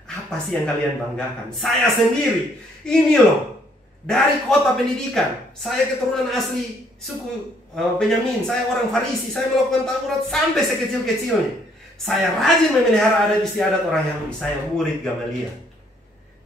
apa sih yang kalian banggakan? Saya sendiri. Ini loh, dari kota pendidikan. Saya keturunan asli suku uh, Benyamin. Saya orang Farisi. Saya melakukan Taurat sampai sekecil-kecilnya. Saya rajin memelihara adat istiadat orang Yahudi. Saya murid Gamaliel.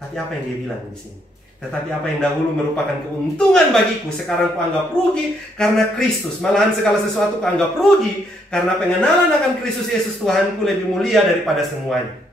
Tapi apa yang dia bilang di sini? Tetapi apa yang dahulu merupakan keuntungan bagiku sekarang kuanggap rugi karena Kristus. Malahan segala sesuatu kuanggap rugi karena pengenalan akan Kristus Yesus Tuhanku lebih mulia daripada semuanya.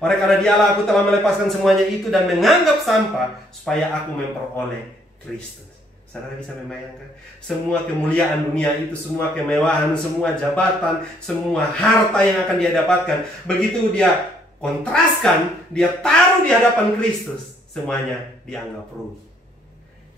Oleh karena dialah aku telah melepaskan semuanya itu dan menganggap sampah supaya aku memperoleh Kristus. Saudara bisa membayangkan semua kemuliaan dunia itu, semua kemewahan, semua jabatan, semua harta yang akan dia dapatkan. Begitu dia kontraskan, dia taruh di hadapan Kristus, semuanya dianggap rugi.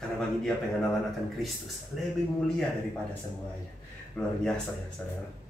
Karena bagi dia pengenalan akan Kristus lebih mulia daripada semuanya. Luar biasa ya saudara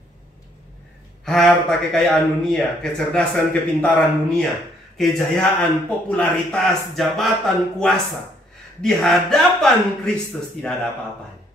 harta kekayaan dunia, kecerdasan kepintaran dunia, kejayaan, popularitas, jabatan, kuasa. Di hadapan Kristus tidak ada apa-apanya.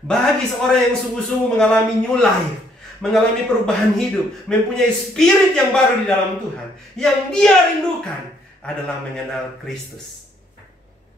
Bagi seorang yang sungguh-sungguh mengalami new life, mengalami perubahan hidup, mempunyai spirit yang baru di dalam Tuhan, yang dia rindukan adalah mengenal Kristus.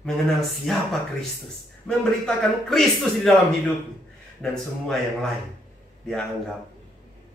Mengenal siapa Kristus, memberitakan Kristus di dalam hidupnya dan semua yang lain dia anggap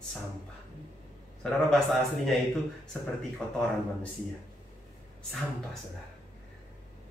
sampah. Saudara bahasa aslinya itu seperti kotoran manusia. Sampah, saudara.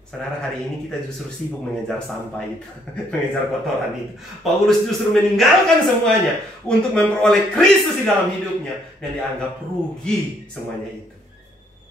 Saudara, hari ini kita justru sibuk mengejar sampah itu, mengejar kotoran itu. Paulus justru meninggalkan semuanya untuk memperoleh Kristus di dalam hidupnya dan dianggap rugi semuanya itu.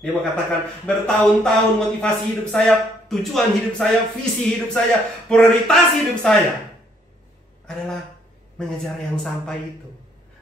Dia mengatakan bertahun-tahun motivasi hidup saya, tujuan hidup saya, visi hidup saya, prioritas hidup saya adalah mengejar yang sampai itu.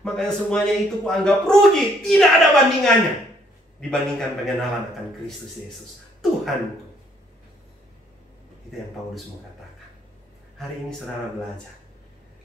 Makanya semuanya itu kuanggap rugi. Tidak ada bandingannya. Dibandingkan pengenalan akan Kristus Yesus. Tuhanku. Itu yang Paulus mau katakan. Hari ini saudara belajar.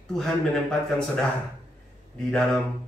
Tuhan menempatkan saudara di dalam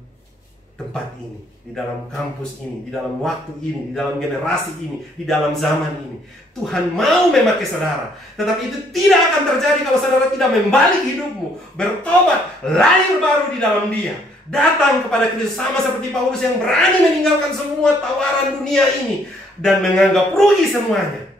tempat ini, di dalam kampus ini, di dalam waktu ini, di dalam generasi ini, di dalam zaman ini. Tuhan mau memakai saudara. Tetapi itu tidak akan terjadi kalau saudara tidak membalik hidupmu, bertobat, lahir baru di dalam dia datang kepada Kristus sama seperti Paulus yang berani meninggalkan semua tawaran dunia ini dan menganggap rugi semuanya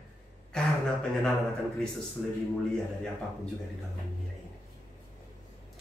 karena pengenalan akan Kristus lebih mulia dari apa pun juga di dalam dunia ini.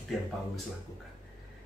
Itu yang Paulus lakukan.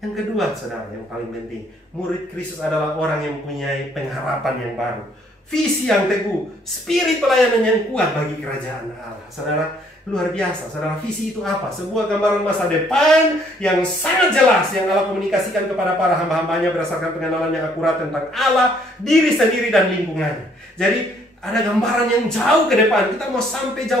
Yang kedua, saudara, yang paling penting, murid Kristus adalah orang yang mempunyai pengharapan yang baru, visi yang teguh, spirit pelayanan yang kuat bagi kerajaan Allah. Saudara, Luar biasa, saudara visi itu apa? Sebuah gambaran masa depan yang sangat jelas yang Allah komunikasikan kepada para hamba-hambanya berdasarkan pengenalan yang akurat tentang Allah, diri sendiri dan lingkungannya. Jadi ada gambaran yang jauh ke depan. Kita mau sampai jauh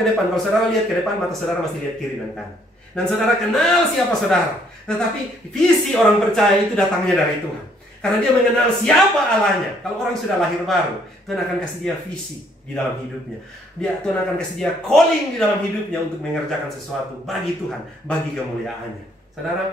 ke depan. Kalau saudara lihat ke depan, mata saudara masih lihat kiri dan kanan. Dan saudara kenal siapa saudara. Tetapi visi orang percaya itu datangnya dari Tuhan. Karena dia mengenal siapa Allahnya. Kalau orang sudah lahir baru, Tuhan akan kasih dia visi di dalam hidupnya. Dia Tuhan akan kasih dia calling di dalam hidupnya untuk mengerjakan sesuatu bagi Tuhan, bagi kemuliaannya. Saudara,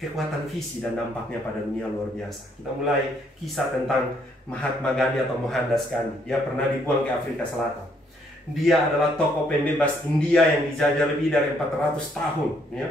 kekuatan visi dan dampaknya pada dunia luar biasa. Kita mulai kisah tentang Mahatma Gandhi atau Mohandas Gandhi. Dia pernah dibuang ke Afrika Selatan. Dia adalah tokoh pembebas India yang dijajah lebih dari 400 tahun. Ya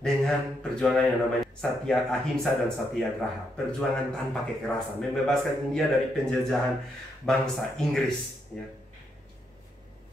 dengan perjuangan yang namanya Satya Ahimsa dan Satya Graha. Perjuangan tanpa kekerasan, membebaskan India dari penjajahan bangsa Inggris. Ya.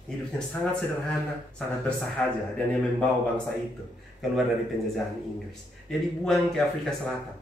Hidupnya sangat sederhana, sangat bersahaja, dan dia membawa bangsa itu keluar dari penjajahan Inggris. Dia dibuang ke Afrika Selatan.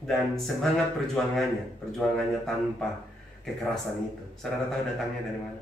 Dan semangat perjuangannya, perjuangannya tanpa kekerasan itu. Saudara tahu datangnya dari mana?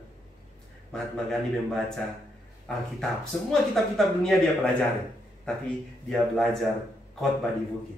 Mahatma Gandhi membaca Alkitab. Semua kitab-kitab dunia dia pelajari. Tapi dia belajar khotbah di bukit.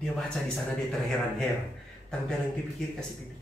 Dia baca di sana dia terheran-heran. Tampilan pipi kiri kasih pipi.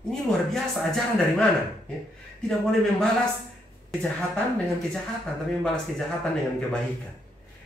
Ini luar biasa ajaran dari mana? Ya. Tidak boleh membalas kejahatan dengan kejahatan, tapi membalas kejahatan dengan kebaikan.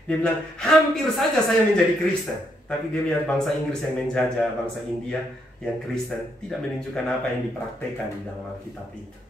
Dia bilang, hampir saja saya menjadi Kristen. Tapi dia lihat bangsa Inggris yang menjajah, bangsa India yang Kristen. Tidak menunjukkan apa yang dipraktekkan di dalam Alkitab itu.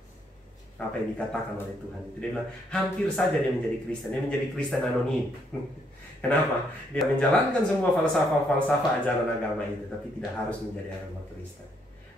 Apa yang dikatakan oleh Tuhan itu. Dia bilang, hampir saja dia menjadi Kristen. Dia menjadi Kristen anonim. Kenapa? Dia menjalankan semua falsafah-falsafah ajaran agama itu. Tapi tidak harus menjadi agama Kristen.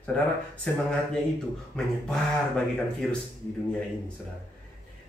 Saudara, semangatnya itu menyebar bagikan virus di dunia ini, saudara.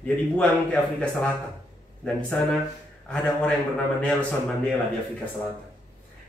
Dia dibuang ke Afrika Selatan. Dan di sana ada orang yang bernama Nelson Mandela di Afrika Selatan.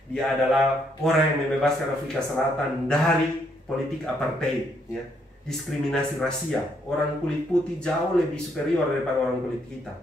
Dia adalah orang yang membebaskan Afrika Selatan dari politik apartheid, ya. Diskriminasi rasial. Orang kulit putih jauh lebih superior daripada orang kulit hitam.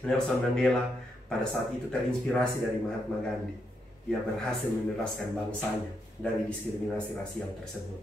Nelson Mandela pada saat itu terinspirasi dari Mahatma Gandhi. Dia berhasil membebaskan bangsanya dari diskriminasi rasial tersebut.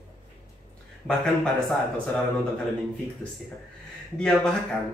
Bahkan pada saat kalau saudara nonton film Invictus ya, dia bahkan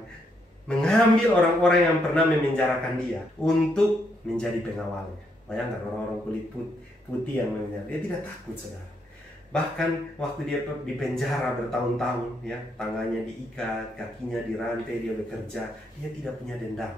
mengambil orang-orang yang pernah memenjarakan dia untuk menjadi pengawalnya. Bayangkan orang-orang kulit putih yang memenjarakan dia tidak takut saudara. Bahkan waktu dia di penjara bertahun-tahun, ya tangannya diikat, kakinya dirantai, dia bekerja, dia tidak punya dendam.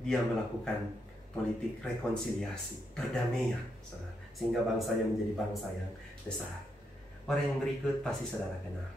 Dia melakukan politik rekonsiliasi, perdamaian, saudara, sehingga bangsanya menjadi bangsa yang besar. Orang yang berikut pasti saudara kenal,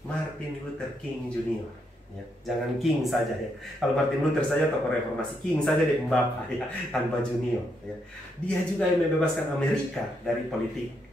Martin Luther King Jr. Ya, jangan king saja ya. Kalau Martin Luther saja tokoh reformasi, king saja dia Mbapa ya, tanpa junior. Ya. Dia juga yang membebaskan Amerika dari politik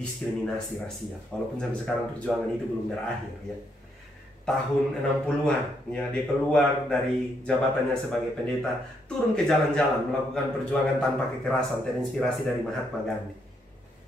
diskriminasi rasial. Walaupun sampai sekarang perjuangan itu belum berakhir ya. Tahun 60-an ya dia keluar dari jabatannya sebagai pendeta, turun ke jalan-jalan melakukan perjuangan tanpa kekerasan terinspirasi dari Mahatma Gandhi.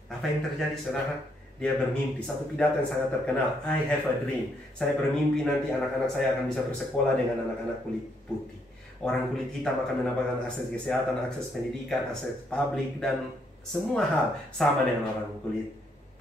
Apa yang terjadi saudara? dia bermimpi satu pidato yang sangat terkenal I have a dream saya bermimpi nanti anak-anak saya akan bisa bersekolah dengan anak-anak kulit putih orang kulit hitam akan mendapatkan akses kesehatan akses pendidikan akses publik dan semua hal sama dengan orang kulit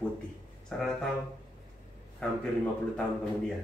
putih saudara tahu hampir 50 tahun kemudian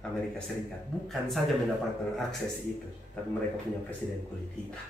Amerika Serikat bukan saja mendapatkan akses itu tapi mereka punya presiden kulit hitam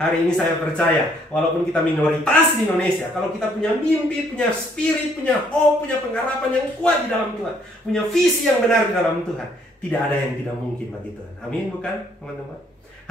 Hari ini saya percaya, walaupun kita minoritas di Indonesia, kalau kita punya mimpi, punya spirit, punya hope, punya pengharapan yang kuat di dalam Tuhan, punya visi yang benar di dalam Tuhan, tidak ada yang tidak mungkin bagi Tuhan. Amin, bukan, teman-teman?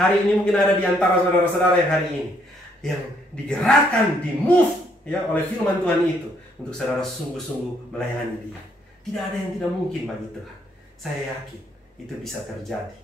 Hari ini mungkin ada di antara saudara-saudara yang hari ini yang digerakkan, di move ya oleh firman Tuhan itu untuk saudara sungguh-sungguh melayani Dia. Tidak ada yang tidak mungkin bagi Tuhan. Saya yakin itu bisa terjadi.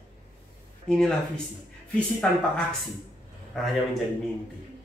Inilah visi. Visi tanpa aksi hanya menjadi mimpi.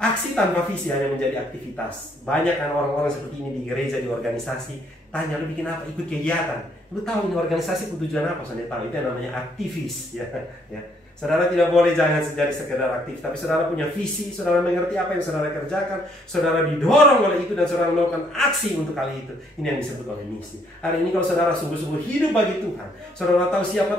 Aksi tanpa visi hanya menjadi aktivitas. Banyak kan orang-orang seperti ini di gereja, di organisasi, tanya lu bikin apa? Ikut kegiatan. Lu tahu ini organisasi tujuan apa? Saya tahu itu yang namanya aktivis ya. ya. Saudara tidak boleh jangan jadi sekedar aktif, tapi saudara punya visi, saudara mengerti apa yang saudara kerjakan, saudara didorong oleh itu dan saudara melakukan aksi untuk kali itu. Ini yang disebut oleh misi. Hari ini kalau saudara sungguh-sungguh hidup bagi Tuhan, saudara tahu siapa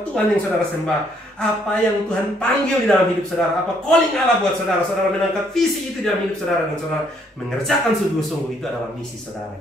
Tuhan yang saudara sembah, apa yang Tuhan panggil di dalam hidup saudara, apa calling Allah buat saudara, saudara menangkap visi itu di dalam hidup saudara dan saudara mengerjakan sungguh-sungguh itu adalah misi saudara.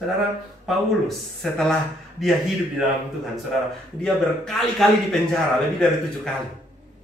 Saudara, Paulus setelah dia hidup di dalam Tuhan, saudara, dia berkali-kali di penjara, lebih dari tujuh kali.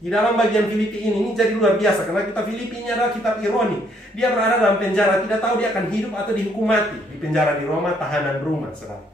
Di dalam bagian Filipi ini, ini jadi luar biasa, karena kita Filipi ini adalah kitab ironi. Dia berada dalam penjara, tidak tahu dia akan hidup atau dihukum mati. Di penjara di Roma, tahanan rumah, saudara.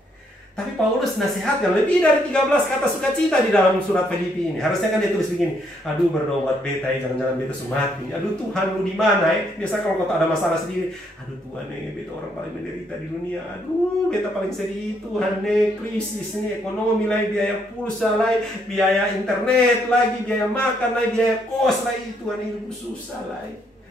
Tapi Paulus nasihatkan lebih dari 13 kata sukacita di dalam surat Filipi ini. Harusnya kan dia tulis begini, aduh berdoa buat beta ya, jangan-jangan beta sumati. Aduh Tuhan lu di mana ya? Biasa kalau kau ada masalah sendiri, aduh Tuhan ya, beta orang paling menderita di dunia. Aduh, beta paling sedih Tuhan nih, krisis nih, ekonomi lagi, biaya pulsa lagi, biaya internet lagi, biaya makan lagi, biaya kos lagi. Tuhan ini susah lagi,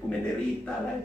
menderita lagi.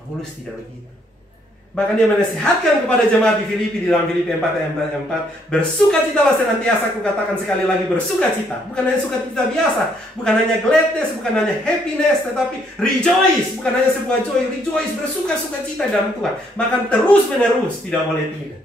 Paulus tidak begitu. Bahkan dia menasihatkan kepada jemaat di Filipi di dalam Filipi 4 ayat 4, 4 Bersukacitalah senantiasa aku katakan sekali lagi bersukacita Bukan hanya sukacita biasa Bukan hanya gladness, bukan hanya happiness Tetapi rejoice Bukan hanya sebuah joy, rejoice Bersuka-sukacita dalam Tuhan Bahkan terus menerus, tidak boleh tidak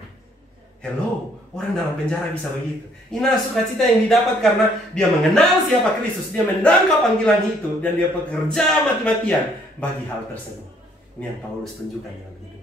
Hello, orang dalam penjara bisa begitu. Inilah sukacita yang didapat karena dia mengenal siapa Kristus, dia menangkap panggilan itu, dan dia bekerja mati-matian bagi hal tersebut. Ini yang Paulus tunjukkan dalam hidup.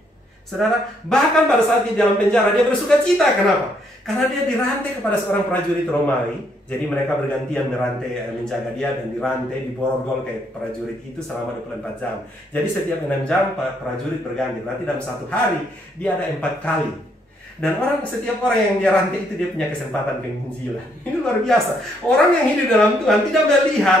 Saudara, bahkan pada saat di dalam penjara dia bersuka cita. Kenapa? Karena dia dirantai kepada seorang prajurit Romawi. Jadi mereka bergantian merantai, eh, menjaga dia dan dirantai, diborgol kayak prajurit itu selama 24 jam. Jadi setiap 6 jam prajurit berganti. Berarti dalam satu hari dia ada empat kali dan orang setiap orang yang dia rantai itu dia punya kesempatan penginjilan. Ini luar biasa. Orang yang hidup dalam Tuhan tidak melihat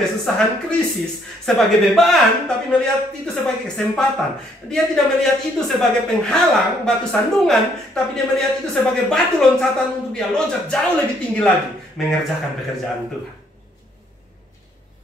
kesusahan krisis sebagai beban, tapi melihat itu sebagai kesempatan. Dia tidak melihat itu sebagai penghalang, batu sandungan, tapi dia melihat itu sebagai batu loncatan untuk dia loncat jauh lebih tinggi lagi mengerjakan pekerjaan Tuhan.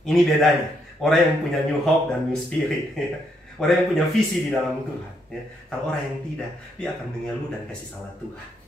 Ini bedanya. Orang yang punya new hope dan new spirit. Orang yang punya visi di dalam Tuhan. Ya. Kalau orang yang tidak, dia akan mengeluh dan kasih salah Tuhan.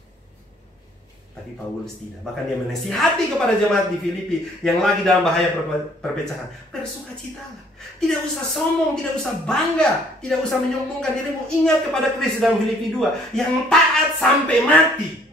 Tapi Paulus tidak. Bahkan dia menasihati kepada jemaat di Filipi yang lagi dalam bahaya perpecahan. Bersukacitalah. Tidak usah sombong, tidak usah bangga, tidak usah menyombongkan dirimu. Ingat kepada Kristus dalam Filipi 2 yang taat sampai mati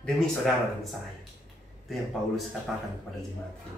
demi saudara dan saya. Itu yang Paulus katakan kepada jemaat Filipi.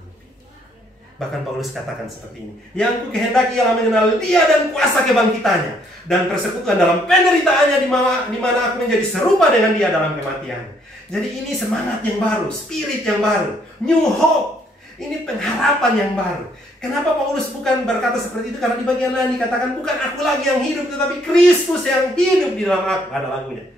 Bahkan Paulus katakan seperti ini. Yang ku kehendaki ialah mengenal dia dan kuasa kebangkitannya. Dan persekutuan dalam penderitaannya di mana, di mana aku menjadi serupa dengan dia dalam kematian. Jadi ini semangat yang baru, spirit yang baru, new hope. Ini pengharapan yang baru. Kenapa Paulus bukan berkata seperti itu? Karena di bagian lain dikatakan bukan aku lagi yang hidup, tetapi Kristus yang hidup di dalam aku. Ada lagunya.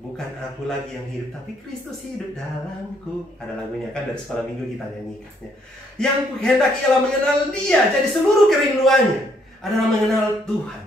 Bukan aku lagi yang hidup, tapi Kristus hidup dalamku. Ada lagunya kan dari sekolah minggu kita nyanyikannya. Yang kehendaki ialah mengenal dia. Jadi seluruh kerinduannya adalah mengenal Tuhan.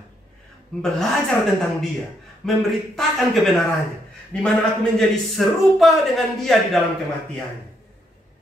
Belajar tentang dia. Memberitakan kebenarannya. Di mana aku menjadi serupa dengan dia di dalam kematiannya.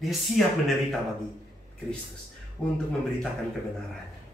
Dia siap menderita bagi Kristus. Untuk memberitakan kebenarannya.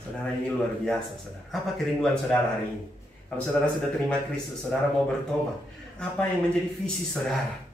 Saudara ini luar biasa saudara. Apa kerinduan saudara hari ini? Kalau saudara sudah terima Kristus, saudara mau bertobat. Apa yang menjadi visi saudara?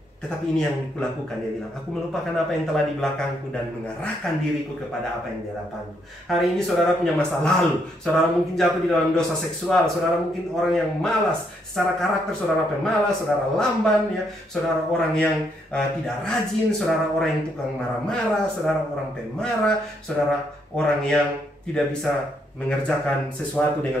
Tetapi ini yang kulakukan, dia bilang, aku melupakan apa yang telah di belakangku dan mengarahkan diriku kepada apa yang di hadapanku. Hari ini saudara punya masa lalu, saudara mungkin jatuh di dalam dosa seksual, saudara mungkin orang yang malas, secara karakter saudara pemalas, saudara lamban, ya, saudara orang yang uh, tidak rajin, saudara orang yang tukang marah-marah, saudara orang pemarah, saudara orang yang tidak bisa mengerjakan sesuatu dengan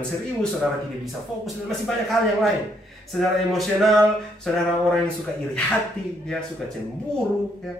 serius, saudara tidak bisa fokus, dan masih banyak hal yang lain. Saudara emosional, saudara orang yang suka iri hati, ya suka cemburu, ya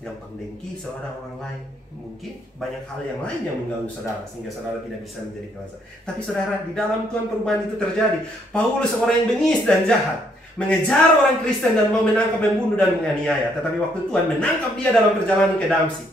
gampang dengki saudara orang lain. Mungkin banyak hal yang lain yang mengganggu saudara sehingga saudara tidak bisa menjadi kelas. Tapi saudara, di dalam Tuhan perubahan itu terjadi. Paulus orang yang bengis dan jahat, mengejar orang Kristen dan mau menangkap, membunuh dan menganiaya. Tetapi waktu Tuhan menangkap dia dalam perjalanan ke Damsi,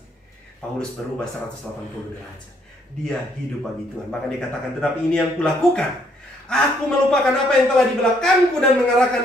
Paulus berubah 180 derajat dia hidup bagi Tuhan. Bahkan dikatakan, tetapi ini yang kulakukan. Aku melupakan apa yang telah di belakangku dan mengarahkan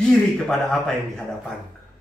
diri kepada apa yang di.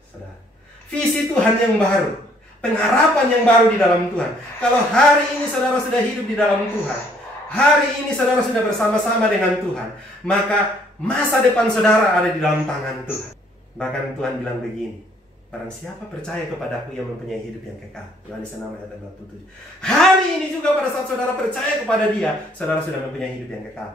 Saudara. Visi Tuhan yang baru. Pengharapan yang baru di dalam Tuhan. Kalau hari ini saudara sudah hidup di dalam Tuhan. Hari ini saudara sudah bersama-sama dengan Tuhan. Maka masa depan saudara ada di dalam tangan Tuhan. Bahkan Tuhan bilang begini. Barang siapa percaya kepadaku yang mempunyai hidup yang kekal. Yohanes 6 ayat 27. Hari ini juga pada saat saudara percaya kepada dia, saudara sudah mempunyai hidup yang kekal.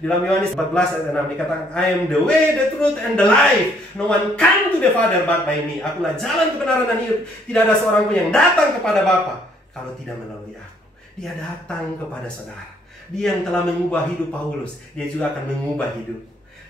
Di dalam Yohanes 14 ayat 6 dikatakan, I am the way, the truth, and the life. No one come to the Father but by me. Akulah jalan kebenaran dan hidup. Tidak ada seorang pun yang datang kepada Bapa kalau tidak melalui aku. Dia datang kepada saudara. Dia yang telah mengubah hidup Paulus, dia juga akan mengubah hidup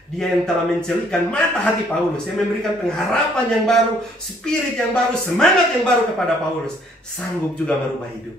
dia yang telah mencelikan mata hati Paulus, yang memberikan pengharapan yang baru, spirit yang baru, semangat yang baru kepada Paulus, sanggup juga merubah hidup.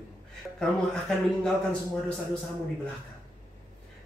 Kamu akan meninggalkan semua dosa-dosamu di belakang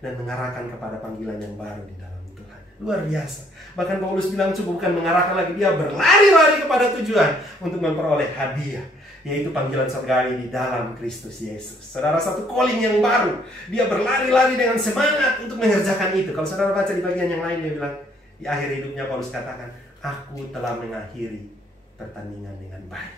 dan mengarahkan kepada panggilan yang baru di dalam Tuhan. Luar biasa. Bahkan Paulus bilang cukup bukan mengarahkan lagi dia berlari-lari kepada tujuan untuk memperoleh hadiah yaitu panggilan surgawi di dalam Kristus Yesus. Saudara satu calling yang baru, dia berlari-lari dengan semangat untuk mengerjakan itu. Kalau saudara baca di bagian yang lain dia bilang di akhir hidupnya Paulus katakan, aku telah mengakhiri pertandingan dengan baik.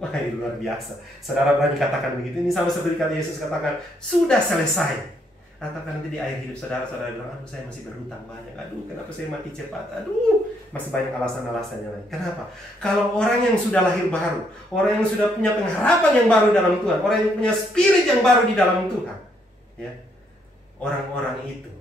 Wah ini luar biasa. Saudara berani katakan begitu. Ini sama seperti kata Yesus katakan, sudah selesai. Atau nanti di akhir hidup saudara-saudara bilang, aduh saya masih berhutang banyak, aduh kenapa saya mati cepat, aduh masih banyak alasan-alasan yang lain. Kenapa? Kalau orang yang sudah lahir baru, orang yang sudah punya pengharapan yang baru dalam Tuhan, orang yang punya spirit yang baru di dalam Tuhan, ya orang-orang itu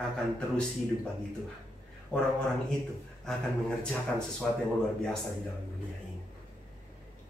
akan terus hidup bagi Tuhan. orang-orang itu akan mengerjakan sesuatu yang luar biasa di dalam dunia ini.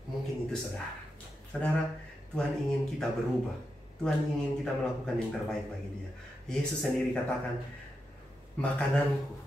Mungkin itu saudara. Saudara, Tuhan ingin kita berubah. Tuhan ingin kita melakukan yang terbaik bagi dia. Yesus sendiri katakan, makananku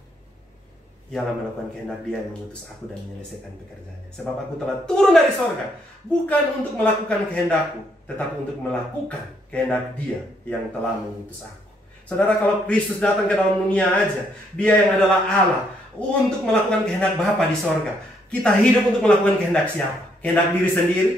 ialah melakukan kehendak dia yang mengutus aku dan menyelesaikan pekerjaannya. Sebab aku telah turun dari sorga, bukan untuk melakukan kehendakku, tetapi untuk melakukan kehendak dia yang telah mengutus aku. Saudara, kalau Kristus datang ke dalam dunia aja, dia yang adalah Allah, untuk melakukan kehendak Bapa di sorga. Kita hidup untuk melakukan kehendak siapa? Kehendak diri sendiri?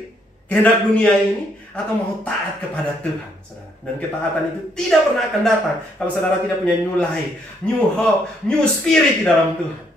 Kehendak dunia ini? Atau mau taat kepada Tuhan, saudara? Dan ketaatan itu tidak pernah akan datang kalau saudara tidak punya new life, new hope, new spirit di dalam Tuhan.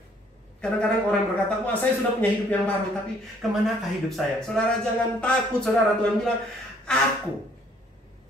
Kadang-kadang orang berkata, wah saya sudah punya hidup yang baru, tapi ke manakah hidup saya? Saudara jangan takut, saudara Tuhan bilang, aku,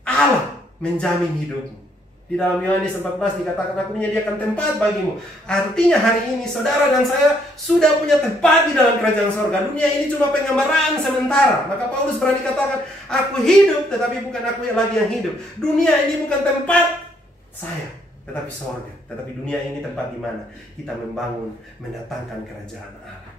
Allah menjamin hidupmu. Di dalam Yohanes 14 dikatakan aku menyediakan tempat bagimu. Artinya hari ini saudara dan saya sudah punya tempat di dalam kerajaan sorga. Dunia ini cuma penggambaran sementara. Maka Paulus berani katakan, aku hidup tetapi bukan aku yang lagi yang hidup. Dunia ini bukan tempat saya, tetapi sorga. Tetapi dunia ini tempat di mana kita membangun, mendatangkan kerajaan Allah.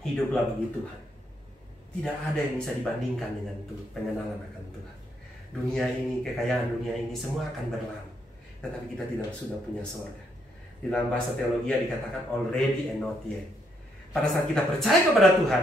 Hiduplah bagi Tuhan. Tidak ada yang bisa dibandingkan dengan itu, pengenalan akan Tuhan dunia ini, kekayaan dunia ini semua akan berlalu. Tetapi kita tidak sudah punya surga. Di dalam bahasa teologi dikatakan already and not yet. Pada saat kita percaya kepada Tuhan,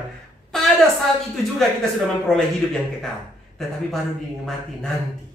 pada saat itu juga kita sudah memperoleh hidup yang kekal. Tetapi baru dinikmati nanti.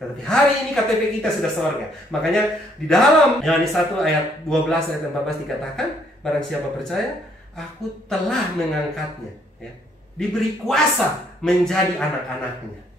Tetapi hari ini KTP kita sudah surga. Makanya di dalam Yohanes 1 ayat 12 ayat 14 dikatakan, barang siapa percaya, aku telah mengangkatnya. Ya. Diberi kuasa menjadi anak-anaknya.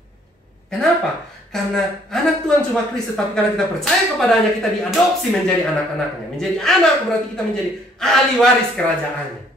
Kenapa? Karena anak Tuhan cuma Kristus, tapi karena kita percaya kepadanya, kita diadopsi menjadi anak-anaknya. Menjadi anak berarti kita menjadi ahli waris kerajaannya.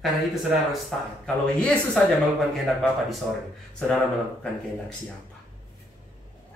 Karena itu saudara harus taat. Kalau Yesus saja melakukan kehendak Bapa di sorga, saudara melakukan kehendak siapa?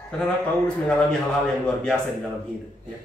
Saudara Paulus mengalami hal-hal yang luar biasa di dalam hidup. Ya.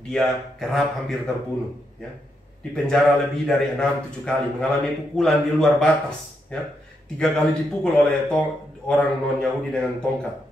Dia kerap hampir terbunuh. Ya. Di penjara lebih dari 6-7 kali, mengalami pukulan di luar batas. Ya. Tiga kali dipukul oleh orang non Yahudi dengan tongkat.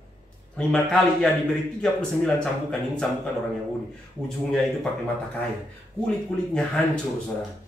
Lima kali ia diberi 39 cambukan. Ini cambukan orang Yahudi. Ujungnya itu pakai mata kain. Kulit-kulitnya hancur, saudara.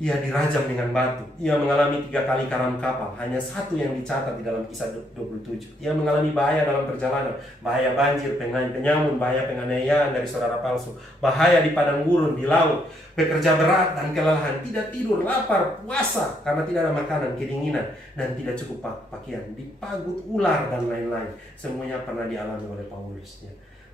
Ia dirajam dengan batu. Ia mengalami tiga kali karam kapal. Hanya satu yang dicatat di dalam kisah 27. Ia mengalami bahaya dalam perjalanan. Bahaya banjir, penyamun, bahaya penganiayaan dari saudara palsu. Bahaya di padang gurun, di laut. Bekerja berat dan kelelahan. Tidak tidur, lapar, puasa. Karena tidak ada makanan, kedinginan. Dan tidak cukup pakaian. Dipagut ular dan lain-lain. Semuanya pernah dialami oleh Paulus.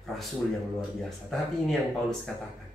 Rasul yang luar biasa. Tapi ini yang Paulus katakan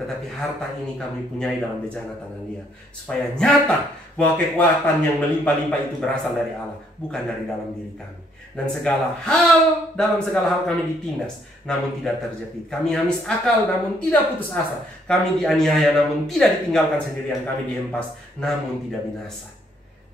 tetapi harta ini kami punyai dalam bejana tangan dia. Supaya nyata bahwa kekuatan yang melimpah-limpah itu berasal dari Allah. Bukan dari dalam diri kami. Dan segala hal, dalam segala hal kami ditindas. Namun tidak terjepit. Kami hamis akal namun tidak putus asa. Kami dianiaya namun tidak ditinggalkan sendirian. Kami dihempas namun tidak binasa.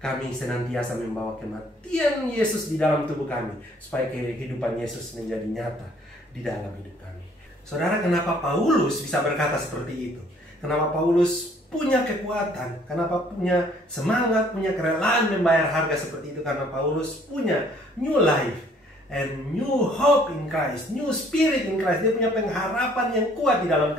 Kami senantiasa membawa kematian Yesus di dalam tubuh kami. Supaya kehidupan Yesus menjadi nyata di dalam hidup kami. Saudara, kenapa Paulus bisa berkata seperti itu? Kenapa Paulus punya kekuatan? Kenapa punya semangat, punya kerelaan membayar harga seperti itu? Karena Paulus punya new life and new hope in Christ, new spirit in Christ. Dia punya pengharapan yang kuat di dalam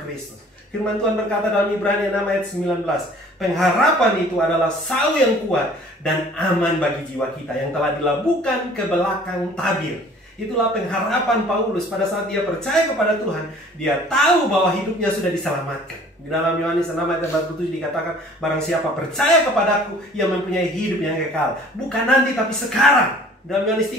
Kristus. Firman Tuhan berkata dalam Ibrani 6 ayat 19, pengharapan itu adalah sau yang kuat dan aman bagi jiwa kita yang telah dilabuhkan ke belakang tabir Itulah pengharapan Paulus pada saat dia percaya kepada Tuhan. Dia tahu bahwa hidupnya sudah diselamatkan. Di dalam Yohanes 6 ayat 47 dikatakan, Barang siapa percaya kepadaku, ia mempunyai hidup yang kekal. Bukan nanti, tapi sekarang. Dalam Yohanes 3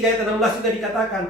ayat 16 juga dikatakan,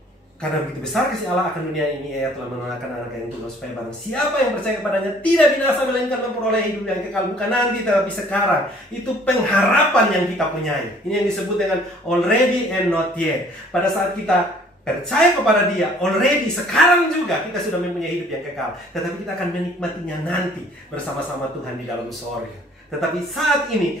karena begitu besar kasih Allah akan dunia ini, ia telah menolakkan anak yang tunggal supaya barang siapa yang percaya kepadanya tidak binasa melainkan memperoleh hidup yang kekal bukan nanti tapi sekarang. Itu pengharapan yang kita punyai. Ini yang disebut dengan already and not yet. Pada saat kita percaya kepada dia already sekarang juga kita sudah mempunyai hidup yang kekal. Tetapi kita akan menikmatinya nanti bersama-sama Tuhan di dalam sorga. Tetapi saat ini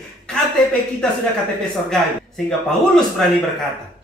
KTP kita sudah KTP sorgawi sehingga Paulus berani berkata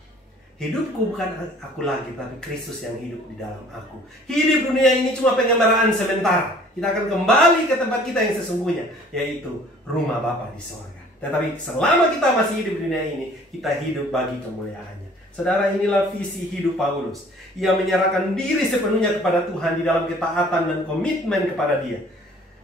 hidupku bukan aku lagi tapi Kristus yang hidup di dalam aku. Hidup dunia ini cuma penggambaraan sebentar. Kita akan kembali ke tempat kita yang sesungguhnya yaitu rumah Bapa di sorga. Tetapi selama kita masih hidup di dunia ini kita hidup bagi kemuliaannya Saudara, inilah visi hidup Paulus. Ia menyerahkan diri sepenuhnya kepada Tuhan di dalam ketaatan dan komitmen kepada dia.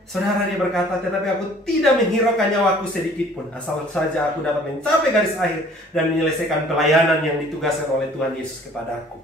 Saudara dia berkata, tetapi aku tidak menghiraukan nyawaku sedikit pun, asal saja aku dapat mencapai garis akhir dan menyelesaikan pelayanan yang ditugaskan oleh Tuhan Yesus kepadaku.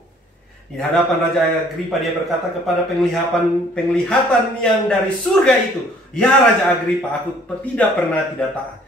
Di hadapan Raja Agripa dia berkata kepada penglihatan penglihatan yang dari surga itu, Ya Raja Agripa, aku tidak pernah tidak taat.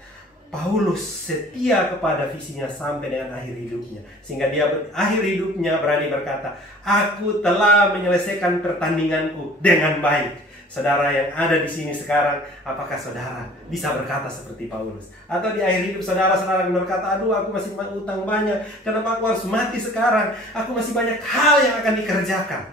Paulus setia kepada visinya sampai dengan akhir hidupnya. Sehingga dia akhir hidupnya berani berkata, Aku telah menyelesaikan pertandinganku dengan baik. Saudara yang ada di sini sekarang, apakah saudara bisa berkata seperti Paulus? Atau di akhir hidup saudara-saudara yang berkata, aduh aku masih utang banyak, kenapa aku harus mati sekarang? Aku masih banyak hal yang akan dikerjakan.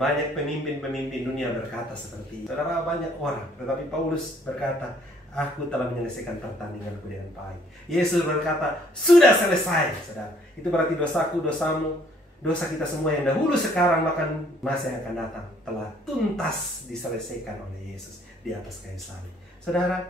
Banyak pemimpin-pemimpin dunia berkata seperti itu. Saudara banyak orang, tetapi Paulus berkata, aku telah menyelesaikan pertandinganku dengan baik. Yesus berkata, sudah selesai, saudara. Itu berarti dosaku, dosamu, dosa kita semua yang dahulu sekarang bahkan masa yang akan datang telah tuntas diselesaikan oleh Yesus di atas kayu salib. Saudara,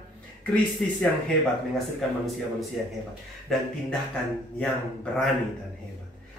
Kristus yang hebat menghasilkan manusia-manusia yang hebat dan tindakan yang berani dan hebat.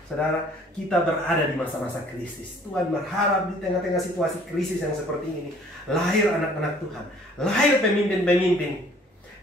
Saudara, kita berada di masa-masa krisis. Tuhan berharap di tengah-tengah situasi krisis yang seperti ini lahir anak-anak Tuhan, lahir pemimpin-pemimpin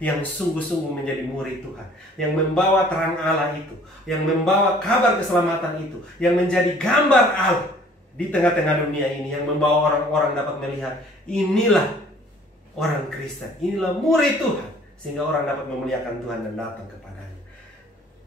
yang sungguh-sungguh menjadi murid Tuhan, yang membawa terang Allah itu, yang membawa kabar keselamatan itu, yang menjadi gambar Allah di tengah-tengah dunia ini, yang membawa orang-orang dapat melihat inilah orang Kristen, inilah murid Tuhan, sehingga orang dapat memuliakan Tuhan dan datang kepadanya.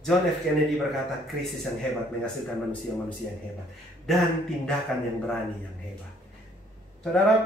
John F. Kennedy berkata, krisis yang hebat menghasilkan manusia-manusia yang hebat dan tindakan yang berani yang hebat. Saudara,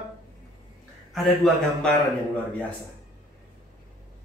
ada dua gambaran yang luar biasa.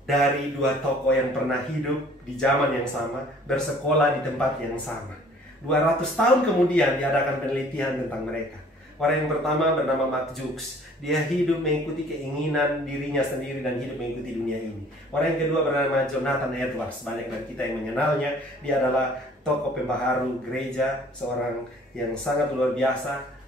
Dari dua tokoh yang pernah hidup di zaman yang sama, bersekolah di tempat yang sama. 200 tahun kemudian diadakan penelitian tentang mereka. Orang yang pertama bernama Mark Jukes. Dia hidup mengikuti keinginan dirinya sendiri dan hidup mengikuti dunia ini. Orang yang kedua bernama Jonathan Edwards. Banyak dari kita yang mengenalnya. Dia adalah tokoh pembaharu gereja, seorang yang sangat luar biasa,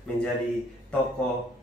menjadi tokoh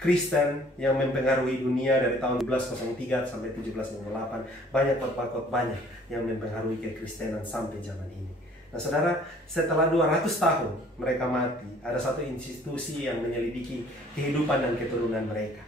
Kristen yang mempengaruhi dunia dari tahun 1203 sampai 1758 banyak khotbah banyak yang mempengaruhi kekristenan sampai zaman ini. Nah saudara, setelah 200 tahun mereka mati, ada satu institusi yang menyelidiki kehidupan dan keturunan mereka.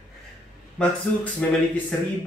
Max memiliki 1026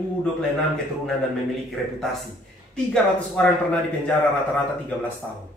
keturunan dan memiliki reputasi. 300 orang pernah dipenjara rata-rata 13 tahun.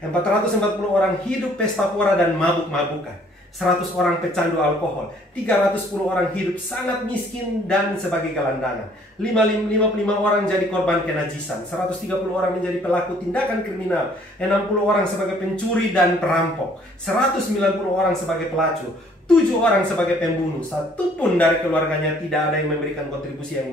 440 orang hidup pesta pora dan mabuk-mabukan. 100 orang pecandu alkohol, 310 orang hidup sangat miskin dan sebagai gelandangan. 55 orang jadi korban kenajisan, 130 orang menjadi pelaku tindakan kriminal, 60 orang sebagai pencuri dan perampok, 190 orang sebagai pelacur, 7 orang sebagai pembunuh, satu pun dari keluarganya tidak ada yang memberikan kontribusi yang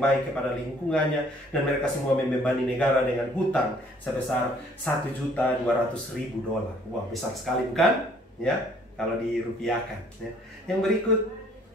baik kepada lingkungannya dan mereka semua membebani negara dengan hutang sebesar 1 juta 200 ribu dolar. Wah, besar sekali bukan? Ya, kalau dirupiahkan. Ya. Yang berikut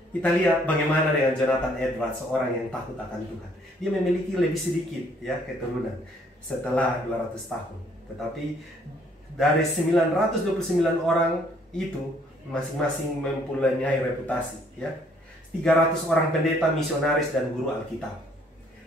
kita lihat bagaimana dengan Jonathan Edwards, seorang yang takut akan Tuhan. Dia memiliki lebih sedikit ya keturunan setelah 200 tahun. Tetapi dari 929 orang itu masing-masing mempunyai reputasi ya. 300 orang pendeta, misionaris dan guru Alkitab.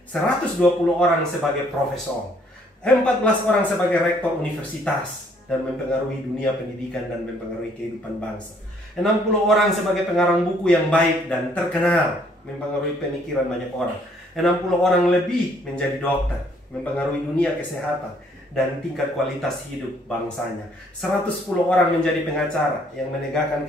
120 orang sebagai profesor. 14 orang sebagai rektor universitas dan mempengaruhi dunia pendidikan dan mempengaruhi kehidupan bangsa. 60 orang sebagai pengarang buku yang baik dan terkenal, mempengaruhi pemikiran banyak orang. 60 orang lebih menjadi dokter, mempengaruhi dunia kesehatan dan tingkat kualitas hidup bangsanya. 110 orang menjadi pengacara yang menegakkan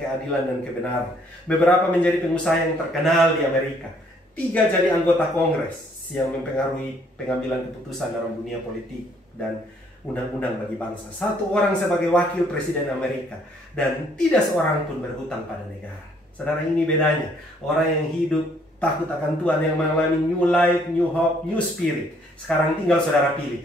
keadilan dan kebenaran. Beberapa menjadi pengusaha yang terkenal di Amerika. Tiga jadi anggota kongres yang mempengaruhi pengambilan keputusan dalam dunia politik dan undang-undang bagi bangsa. Satu orang sebagai wakil presiden Amerika dan tidak seorang pun berhutang pada negara. Saudara ini bedanya. Orang yang hidup takut akan Tuhan yang mengalami new life, new hope, new spirit. Sekarang tinggal saudara pilih.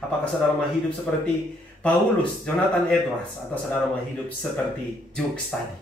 Apakah saudara mau hidup seperti Paulus, Jonathan Edwards, atau saudara mau hidup seperti Jukes tadi.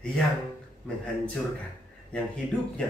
Yang menghancurkan. Yang hidupnya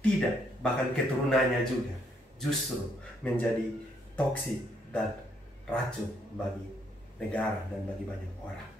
tidak, bahkan keturunannya juga. Justru menjadi toksik dan racun bagi negara dan bagi banyak orang.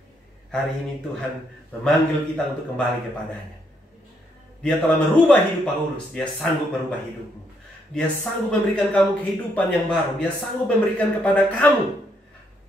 Hari ini Tuhan memanggil kita untuk kembali kepadanya. Dia telah merubah hidup Paulus, dia sanggup merubah hidupmu. Dia sanggup memberikan kamu kehidupan yang baru, dia sanggup memberikan kepada kamu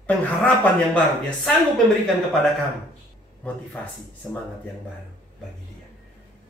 pengharapan yang baru. Dia sanggup memberikan kepada kamu motivasi, semangat yang baru bagi dia.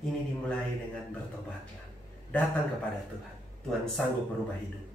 Ini dimulai dengan bertobatlah. Datang kepada Tuhan. Tuhan sanggup merubah hidupmu.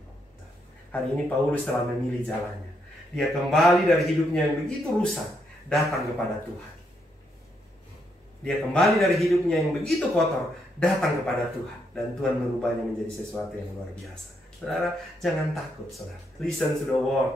Hari ini Paulus telah memilih jalannya. Dia kembali dari hidupnya yang begitu rusak, datang kepada Tuhan. Dia kembali dari hidupnya yang begitu kotor, datang kepada Tuhan. Dan Tuhan merubahnya menjadi sesuatu yang luar biasa. Saudara, jangan takut, saudara. Listen to the word.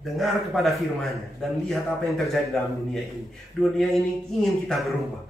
Dengar kepada firman-Nya dan lihat apa yang terjadi dalam dunia ini. Dunia ini ingin kita berubah.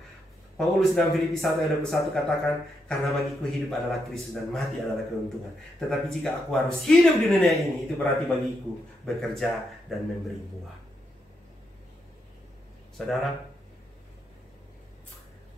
Paulus dalam Filipi 1 ayat 21 katakan, karena bagiku hidup adalah Kristus dan mati adalah keuntungan. Tetapi jika aku harus hidup di dunia ini, itu berarti bagiku bekerja dan memberi buah. Saudara,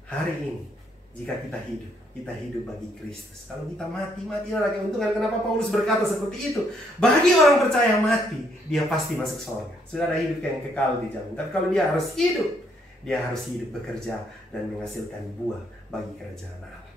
hari ini jika kita hidup, kita hidup bagi Kristus. Kalau kita mati, mati adalah keuntungan. Kenapa Paulus berkata seperti itu? Bagi orang percaya mati, dia pasti masuk surga. Sudah ada hidup yang kekal di jalan. Tapi kalau dia harus hidup, dia harus hidup bekerja dan menghasilkan buah bagi kerajaan Allah.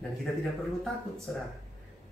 Dan kita tidak perlu takut, saudara.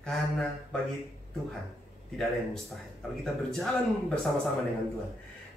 Karena bagi Tuhan tidak ada yang mustahil. Kalau kita berjalan bersama-sama dengan Tuhan,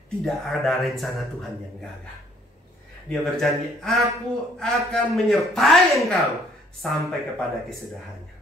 tidak ada rencana Tuhan yang gagal. Dia berjanji, aku akan menyertai engkau sampai kepada kesudahannya.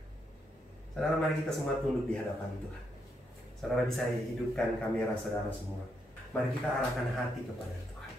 Saudara, mari kita semua tunduk di hadapan Tuhan. Saudara bisa hidupkan kamera saudara semua. Mari kita arahkan hati kepada Tuhan.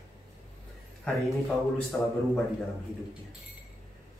Hari ini Paulus telah berubah di dalam hidupnya.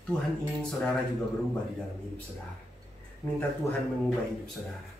Tuhan ingin saudara juga berubah di dalam hidup saudara. Minta Tuhan mengubah hidup saudara.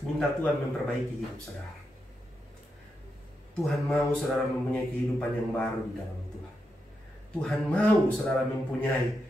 Minta Tuhan memperbaiki hidup saudara. Tuhan mau saudara mempunyai kehidupan yang baru di dalam Tuhan. Tuhan mau saudara mempunyai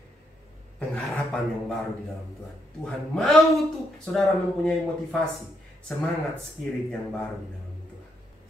pengharapan yang baru di dalam Tuhan. Tuhan mau tuh saudara mempunyai motivasi, semangat, spirit yang baru di dalam.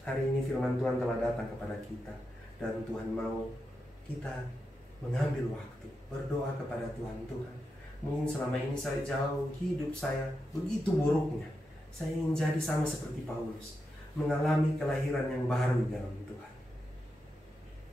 Hari ini firman Tuhan telah datang kepada kita dan Tuhan mau kita mengambil waktu berdoa kepada Tuhan Tuhan. Mungkin selama ini saya jauh hidup saya begitu buruknya. Saya ingin jadi sama seperti Paulus mengalami kelahiran yang baru di dalam Tuhan.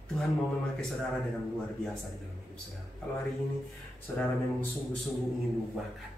Tuhan mau memakai saudara dengan luar biasa di dalam hidup saudara. Kalau hari ini saudara memang sungguh-sungguh ingin diubahkan.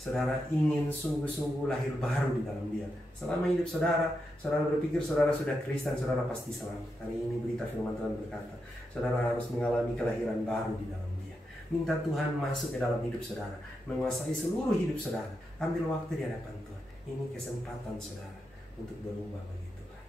Saudara ingin sungguh-sungguh lahir baru di dalam dia. Selama hidup saudara, saudara berpikir saudara sudah Kristen, saudara pasti selamat. Hari ini berita firman Tuhan berkata, saudara harus mengalami kelahiran baru di dalam dia. Minta Tuhan masuk ke dalam hidup saudara, menguasai seluruh hidup saudara. Ambil waktu di hadapan Tuhan. Ini kesempatan saudara untuk berubah bagi Tuhan.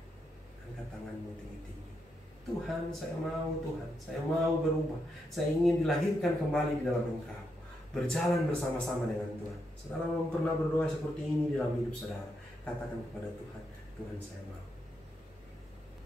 Angkat tanganmu tinggi-tinggi. Tuhan, saya mau Tuhan, saya mau berubah. Saya ingin dilahirkan kembali di dalam Engkau. Berjalan bersama-sama dengan Tuhan. Saudara belum pernah berdoa seperti ini di dalam hidup saudara. Katakan kepada Tuhan, Tuhan saya mau.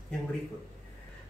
Yang berikut,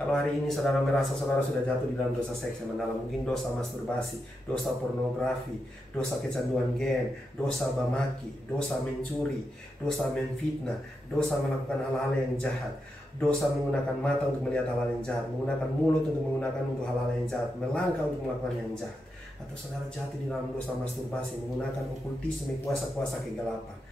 kalau hari ini saudara merasa saudara sudah jatuh di dalam dosa seks yang mendalam, mungkin dosa masturbasi, dosa pornografi, dosa kecanduan gen, dosa bamaki, dosa mencuri, dosa menfitnah, dosa melakukan hal-hal yang jahat, dosa menggunakan mata untuk melihat hal-hal yang jahat, menggunakan mulut untuk menggunakan untuk hal-hal yang jahat, melangkah untuk melakukan yang jahat, atau saudara jatuh di dalam dosa masturbasi, menggunakan okultisme, kuasa-kuasa kegelapan,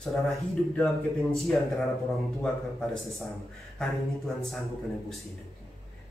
saudara hidup dalam kebencian terhadap orang tua kepada sesama, hari ini Tuhan sanggup menebus hidup.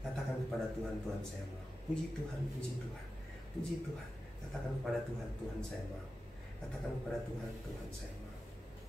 Katakan kepada Tuhan, Tuhan saya mau. Puji Tuhan, puji Tuhan. Puji Tuhan. Katakan kepada Tuhan, Tuhan saya mau. Katakan kepada Tuhan, Tuhan saya mau.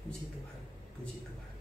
Puji Tuhan, puji Tuhan.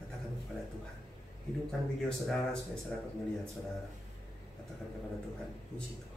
Katakan kepada Tuhan. Hidupkan video saudara supaya saudara dapat melihat saudara. Katakan kepada Tuhan, puji Tuhan.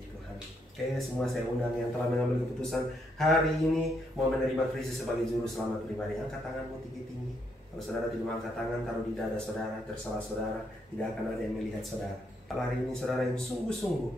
Puji Tuhan. Oke, semua saya undang yang telah mengambil keputusan hari ini mau menerima Kristus sebagai juru selamat pribadi. Angkat tanganmu tinggi-tinggi. Kalau saudara tidak mengangkat tangan, taruh di dada saudara, tersalah saudara, tidak akan ada yang melihat saudara. Kalau hari ini saudara yang sungguh-sungguh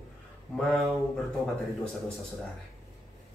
mau bertobat dari dosa-dosa saudara,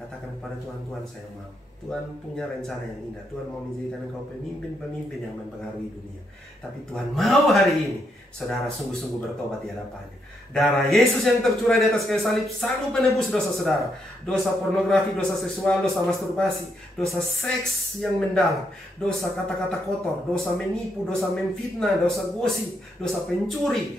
katakan kepada Tuhan, Tuhan saya mau. Tuhan punya rencana yang indah. Tuhan mau menjadikan engkau pemimpin-pemimpin yang mempengaruhi dunia. Tapi Tuhan mau hari ini saudara sungguh-sungguh bertobat di hadapannya. Darah Yesus yang tercurah di atas kayu salib sanggup menebus dosa saudara. Dosa pornografi, dosa seksual, dosa masturbasi, dosa seks yang mendalam, dosa kata-kata kotor, dosa menipu, dosa memfitnah, dosa gosip, dosa pencuri,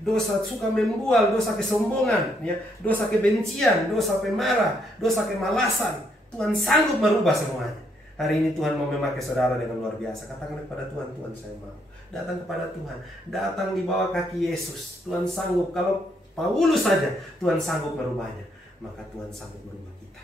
dosa suka membual, dosa kesombongan, ya, dosa kebencian, dosa pemarah, dosa kemalasan. Tuhan sanggup merubah semuanya. Hari ini Tuhan mau memakai saudara dengan luar biasa. Katakan kepada Tuhan, Tuhan saya mau. Datang kepada Tuhan. Datang di bawah kaki Yesus. Tuhan sanggup. Kalau Paulus saja Tuhan sanggup merubahnya, maka Tuhan sanggup merubah kita.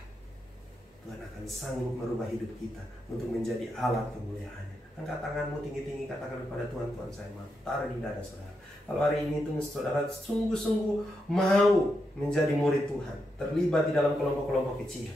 Tuhan akan sanggup merubah hidup kita untuk menjadi alat kemuliaannya. Angkat tanganmu tinggi-tinggi katakan kepada Tuhan, Tuhan saya mau taruh di dada saudara. Kalau hari ini tuh saudara sungguh-sungguh mau menjadi murid Tuhan, terlibat di dalam kelompok-kelompok kecil,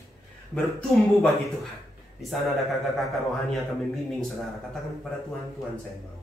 bertumbuh bagi Tuhan. Di sana ada kakak-kakak rohani yang akan membimbing saudara. Katakan kepada Tuhan, Tuhan saya mau.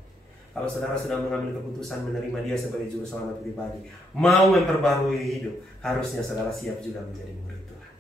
Kalau saudara sudah mengambil keputusan menerima dia sebagai juru selamat pribadi, mau memperbarui hidup, harusnya saudara siap juga menjadi murid Tuhan.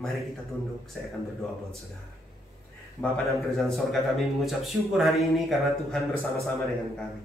Mari kita tunduk, saya akan berdoa buat saudara. Bapak dan kerajaan sorga kami mengucap syukur hari ini karena Tuhan bersama-sama dengan kami.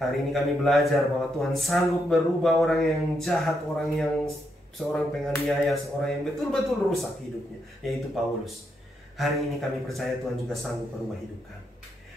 Hari ini kami belajar bahwa Tuhan sanggup berubah orang yang jahat, orang yang seorang penganiaya, seorang yang betul-betul rusak hidupnya, yaitu Paulus. Hari ini kami percaya Tuhan juga sanggup berubah hidup kami.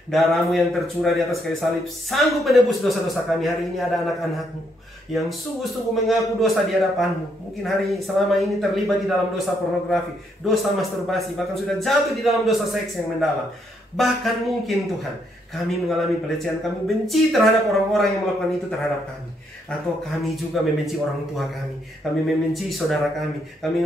Darahmu yang tercurah di atas kayu salib sanggup menebus dosa-dosa kami. Hari ini ada anak-anakmu yang sungguh-sungguh mengaku dosa di hadapanmu. Mungkin hari selama ini terlibat di dalam dosa pornografi, dosa masturbasi, bahkan sudah jatuh di dalam dosa seks yang mendalam. Bahkan mungkin Tuhan, kami mengalami pelecehan, kami benci terhadap orang-orang yang melakukan itu terhadap kami. Atau kami juga membenci orang tua kami, kami membenci saudara kami, kami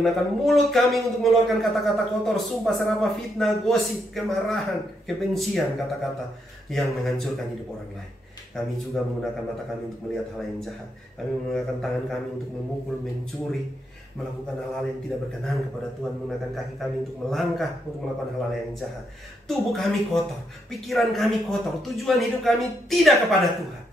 menggunakan mulut kami untuk mengeluarkan kata-kata kotor, sumpah, serapa, fitnah, gosip, kemarahan, kebencian, kata-kata yang menghancurkan hidup orang lain. Kami juga menggunakan mata kami untuk melihat hal yang jahat. Kami menggunakan tangan kami untuk memukul, mencuri, melakukan hal-hal yang tidak berkenan kepada Tuhan, menggunakan kaki kami untuk melangkah, untuk melakukan hal-hal yang jahat. Tubuh kami kotor, pikiran kami kotor, tujuan hidup kami tidak kepada Tuhan.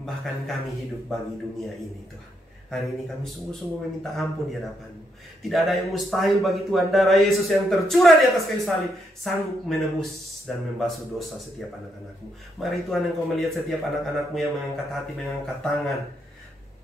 Bahkan kami hidup bagi dunia ini Tuhan. Hari ini kami sungguh-sungguh meminta ampun di hadapanmu. Tidak ada yang mustahil bagi Tuhan. Darah Yesus yang tercurah di atas kayu salib sanggup menebus dan membasuh dosa setiap anak-anakmu. Mari Tuhan engkau melihat setiap anak-anakmu yang mengangkat hati, mengangkat tangan.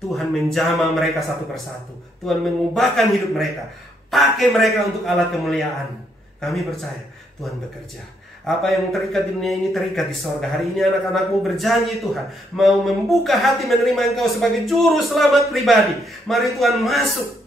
Tuhan menjama mereka satu persatu. Tuhan mengubahkan hidup mereka. Pakai mereka untuk alat kemuliaan. Kami percaya Tuhan bekerja apa yang terikat di dunia ini terikat di sorga. Hari ini anak-anakmu berjanji Tuhan. Mau membuka hati menerima engkau sebagai juru selamat pribadi. Mari Tuhan masuk.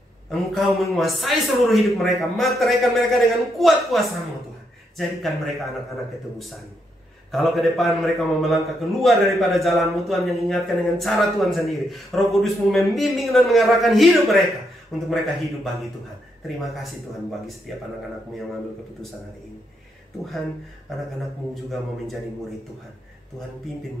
Engkau menguasai seluruh hidup mereka. Materekan mereka dengan kuat kuasamu Tuhan. Jadikan mereka anak-anak ketebusanmu. Kalau ke depan mereka mau melangkah keluar daripada jalanmu Tuhan yang ingatkan dengan cara Tuhan sendiri. Roh Kudusmu membimbing dan mengarahkan hidup mereka. Untuk mereka hidup bagi Tuhan. Terima kasih Tuhan bagi setiap anak-anakmu yang mengambil keputusan hari ini. Tuhan, anak-anakmu juga mau menjadi murid Tuhan. Tuhan pimpin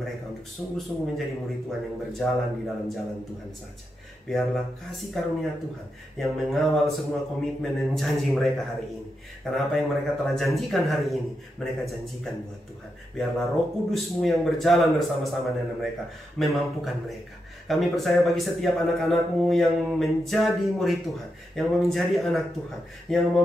mereka untuk sungguh-sungguh menjadi murid Tuhan yang berjalan di dalam jalan Tuhan saja. Biarlah kasih karunia Tuhan yang mengawal semua komitmen dan janji mereka hari ini. Karena apa yang mereka telah janjikan hari ini, mereka janjikan buat Tuhan. Biarlah roh kudusmu yang berjalan bersama-sama dengan mereka, memampukan mereka kami percaya bagi setiap anak-anakmu yang menjadi murid Tuhan, yang mau menjadi anak Tuhan, yang mau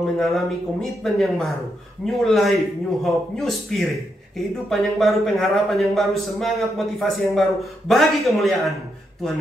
mengalami komitmen yang baru, new life, new hope, new spirit, kehidupan yang baru, pengharapan yang baru, semangat, motivasi yang baru bagi kemuliaanmu. Tuhan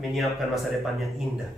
menyiapkan, masa depan yang indah,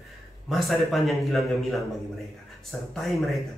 masa depan yang hilang gemilang bagi mereka. Sertai mereka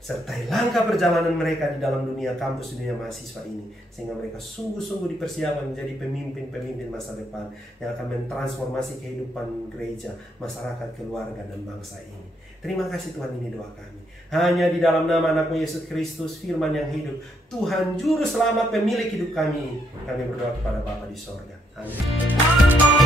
sertai langkah perjalanan mereka di dalam dunia kampus dunia mahasiswa ini sehingga mereka sungguh-sungguh dipersiapkan menjadi pemimpin-pemimpin masa depan yang akan mentransformasi kehidupan gereja, masyarakat, keluarga dan bangsa ini. Terima kasih Tuhan ini doa kami. Hanya di dalam nama anakmu Yesus Kristus firman yang hidup, Tuhan juru selamat pemilik hidup kami. Kami berdoa kepada Bapa di sorga. Amin.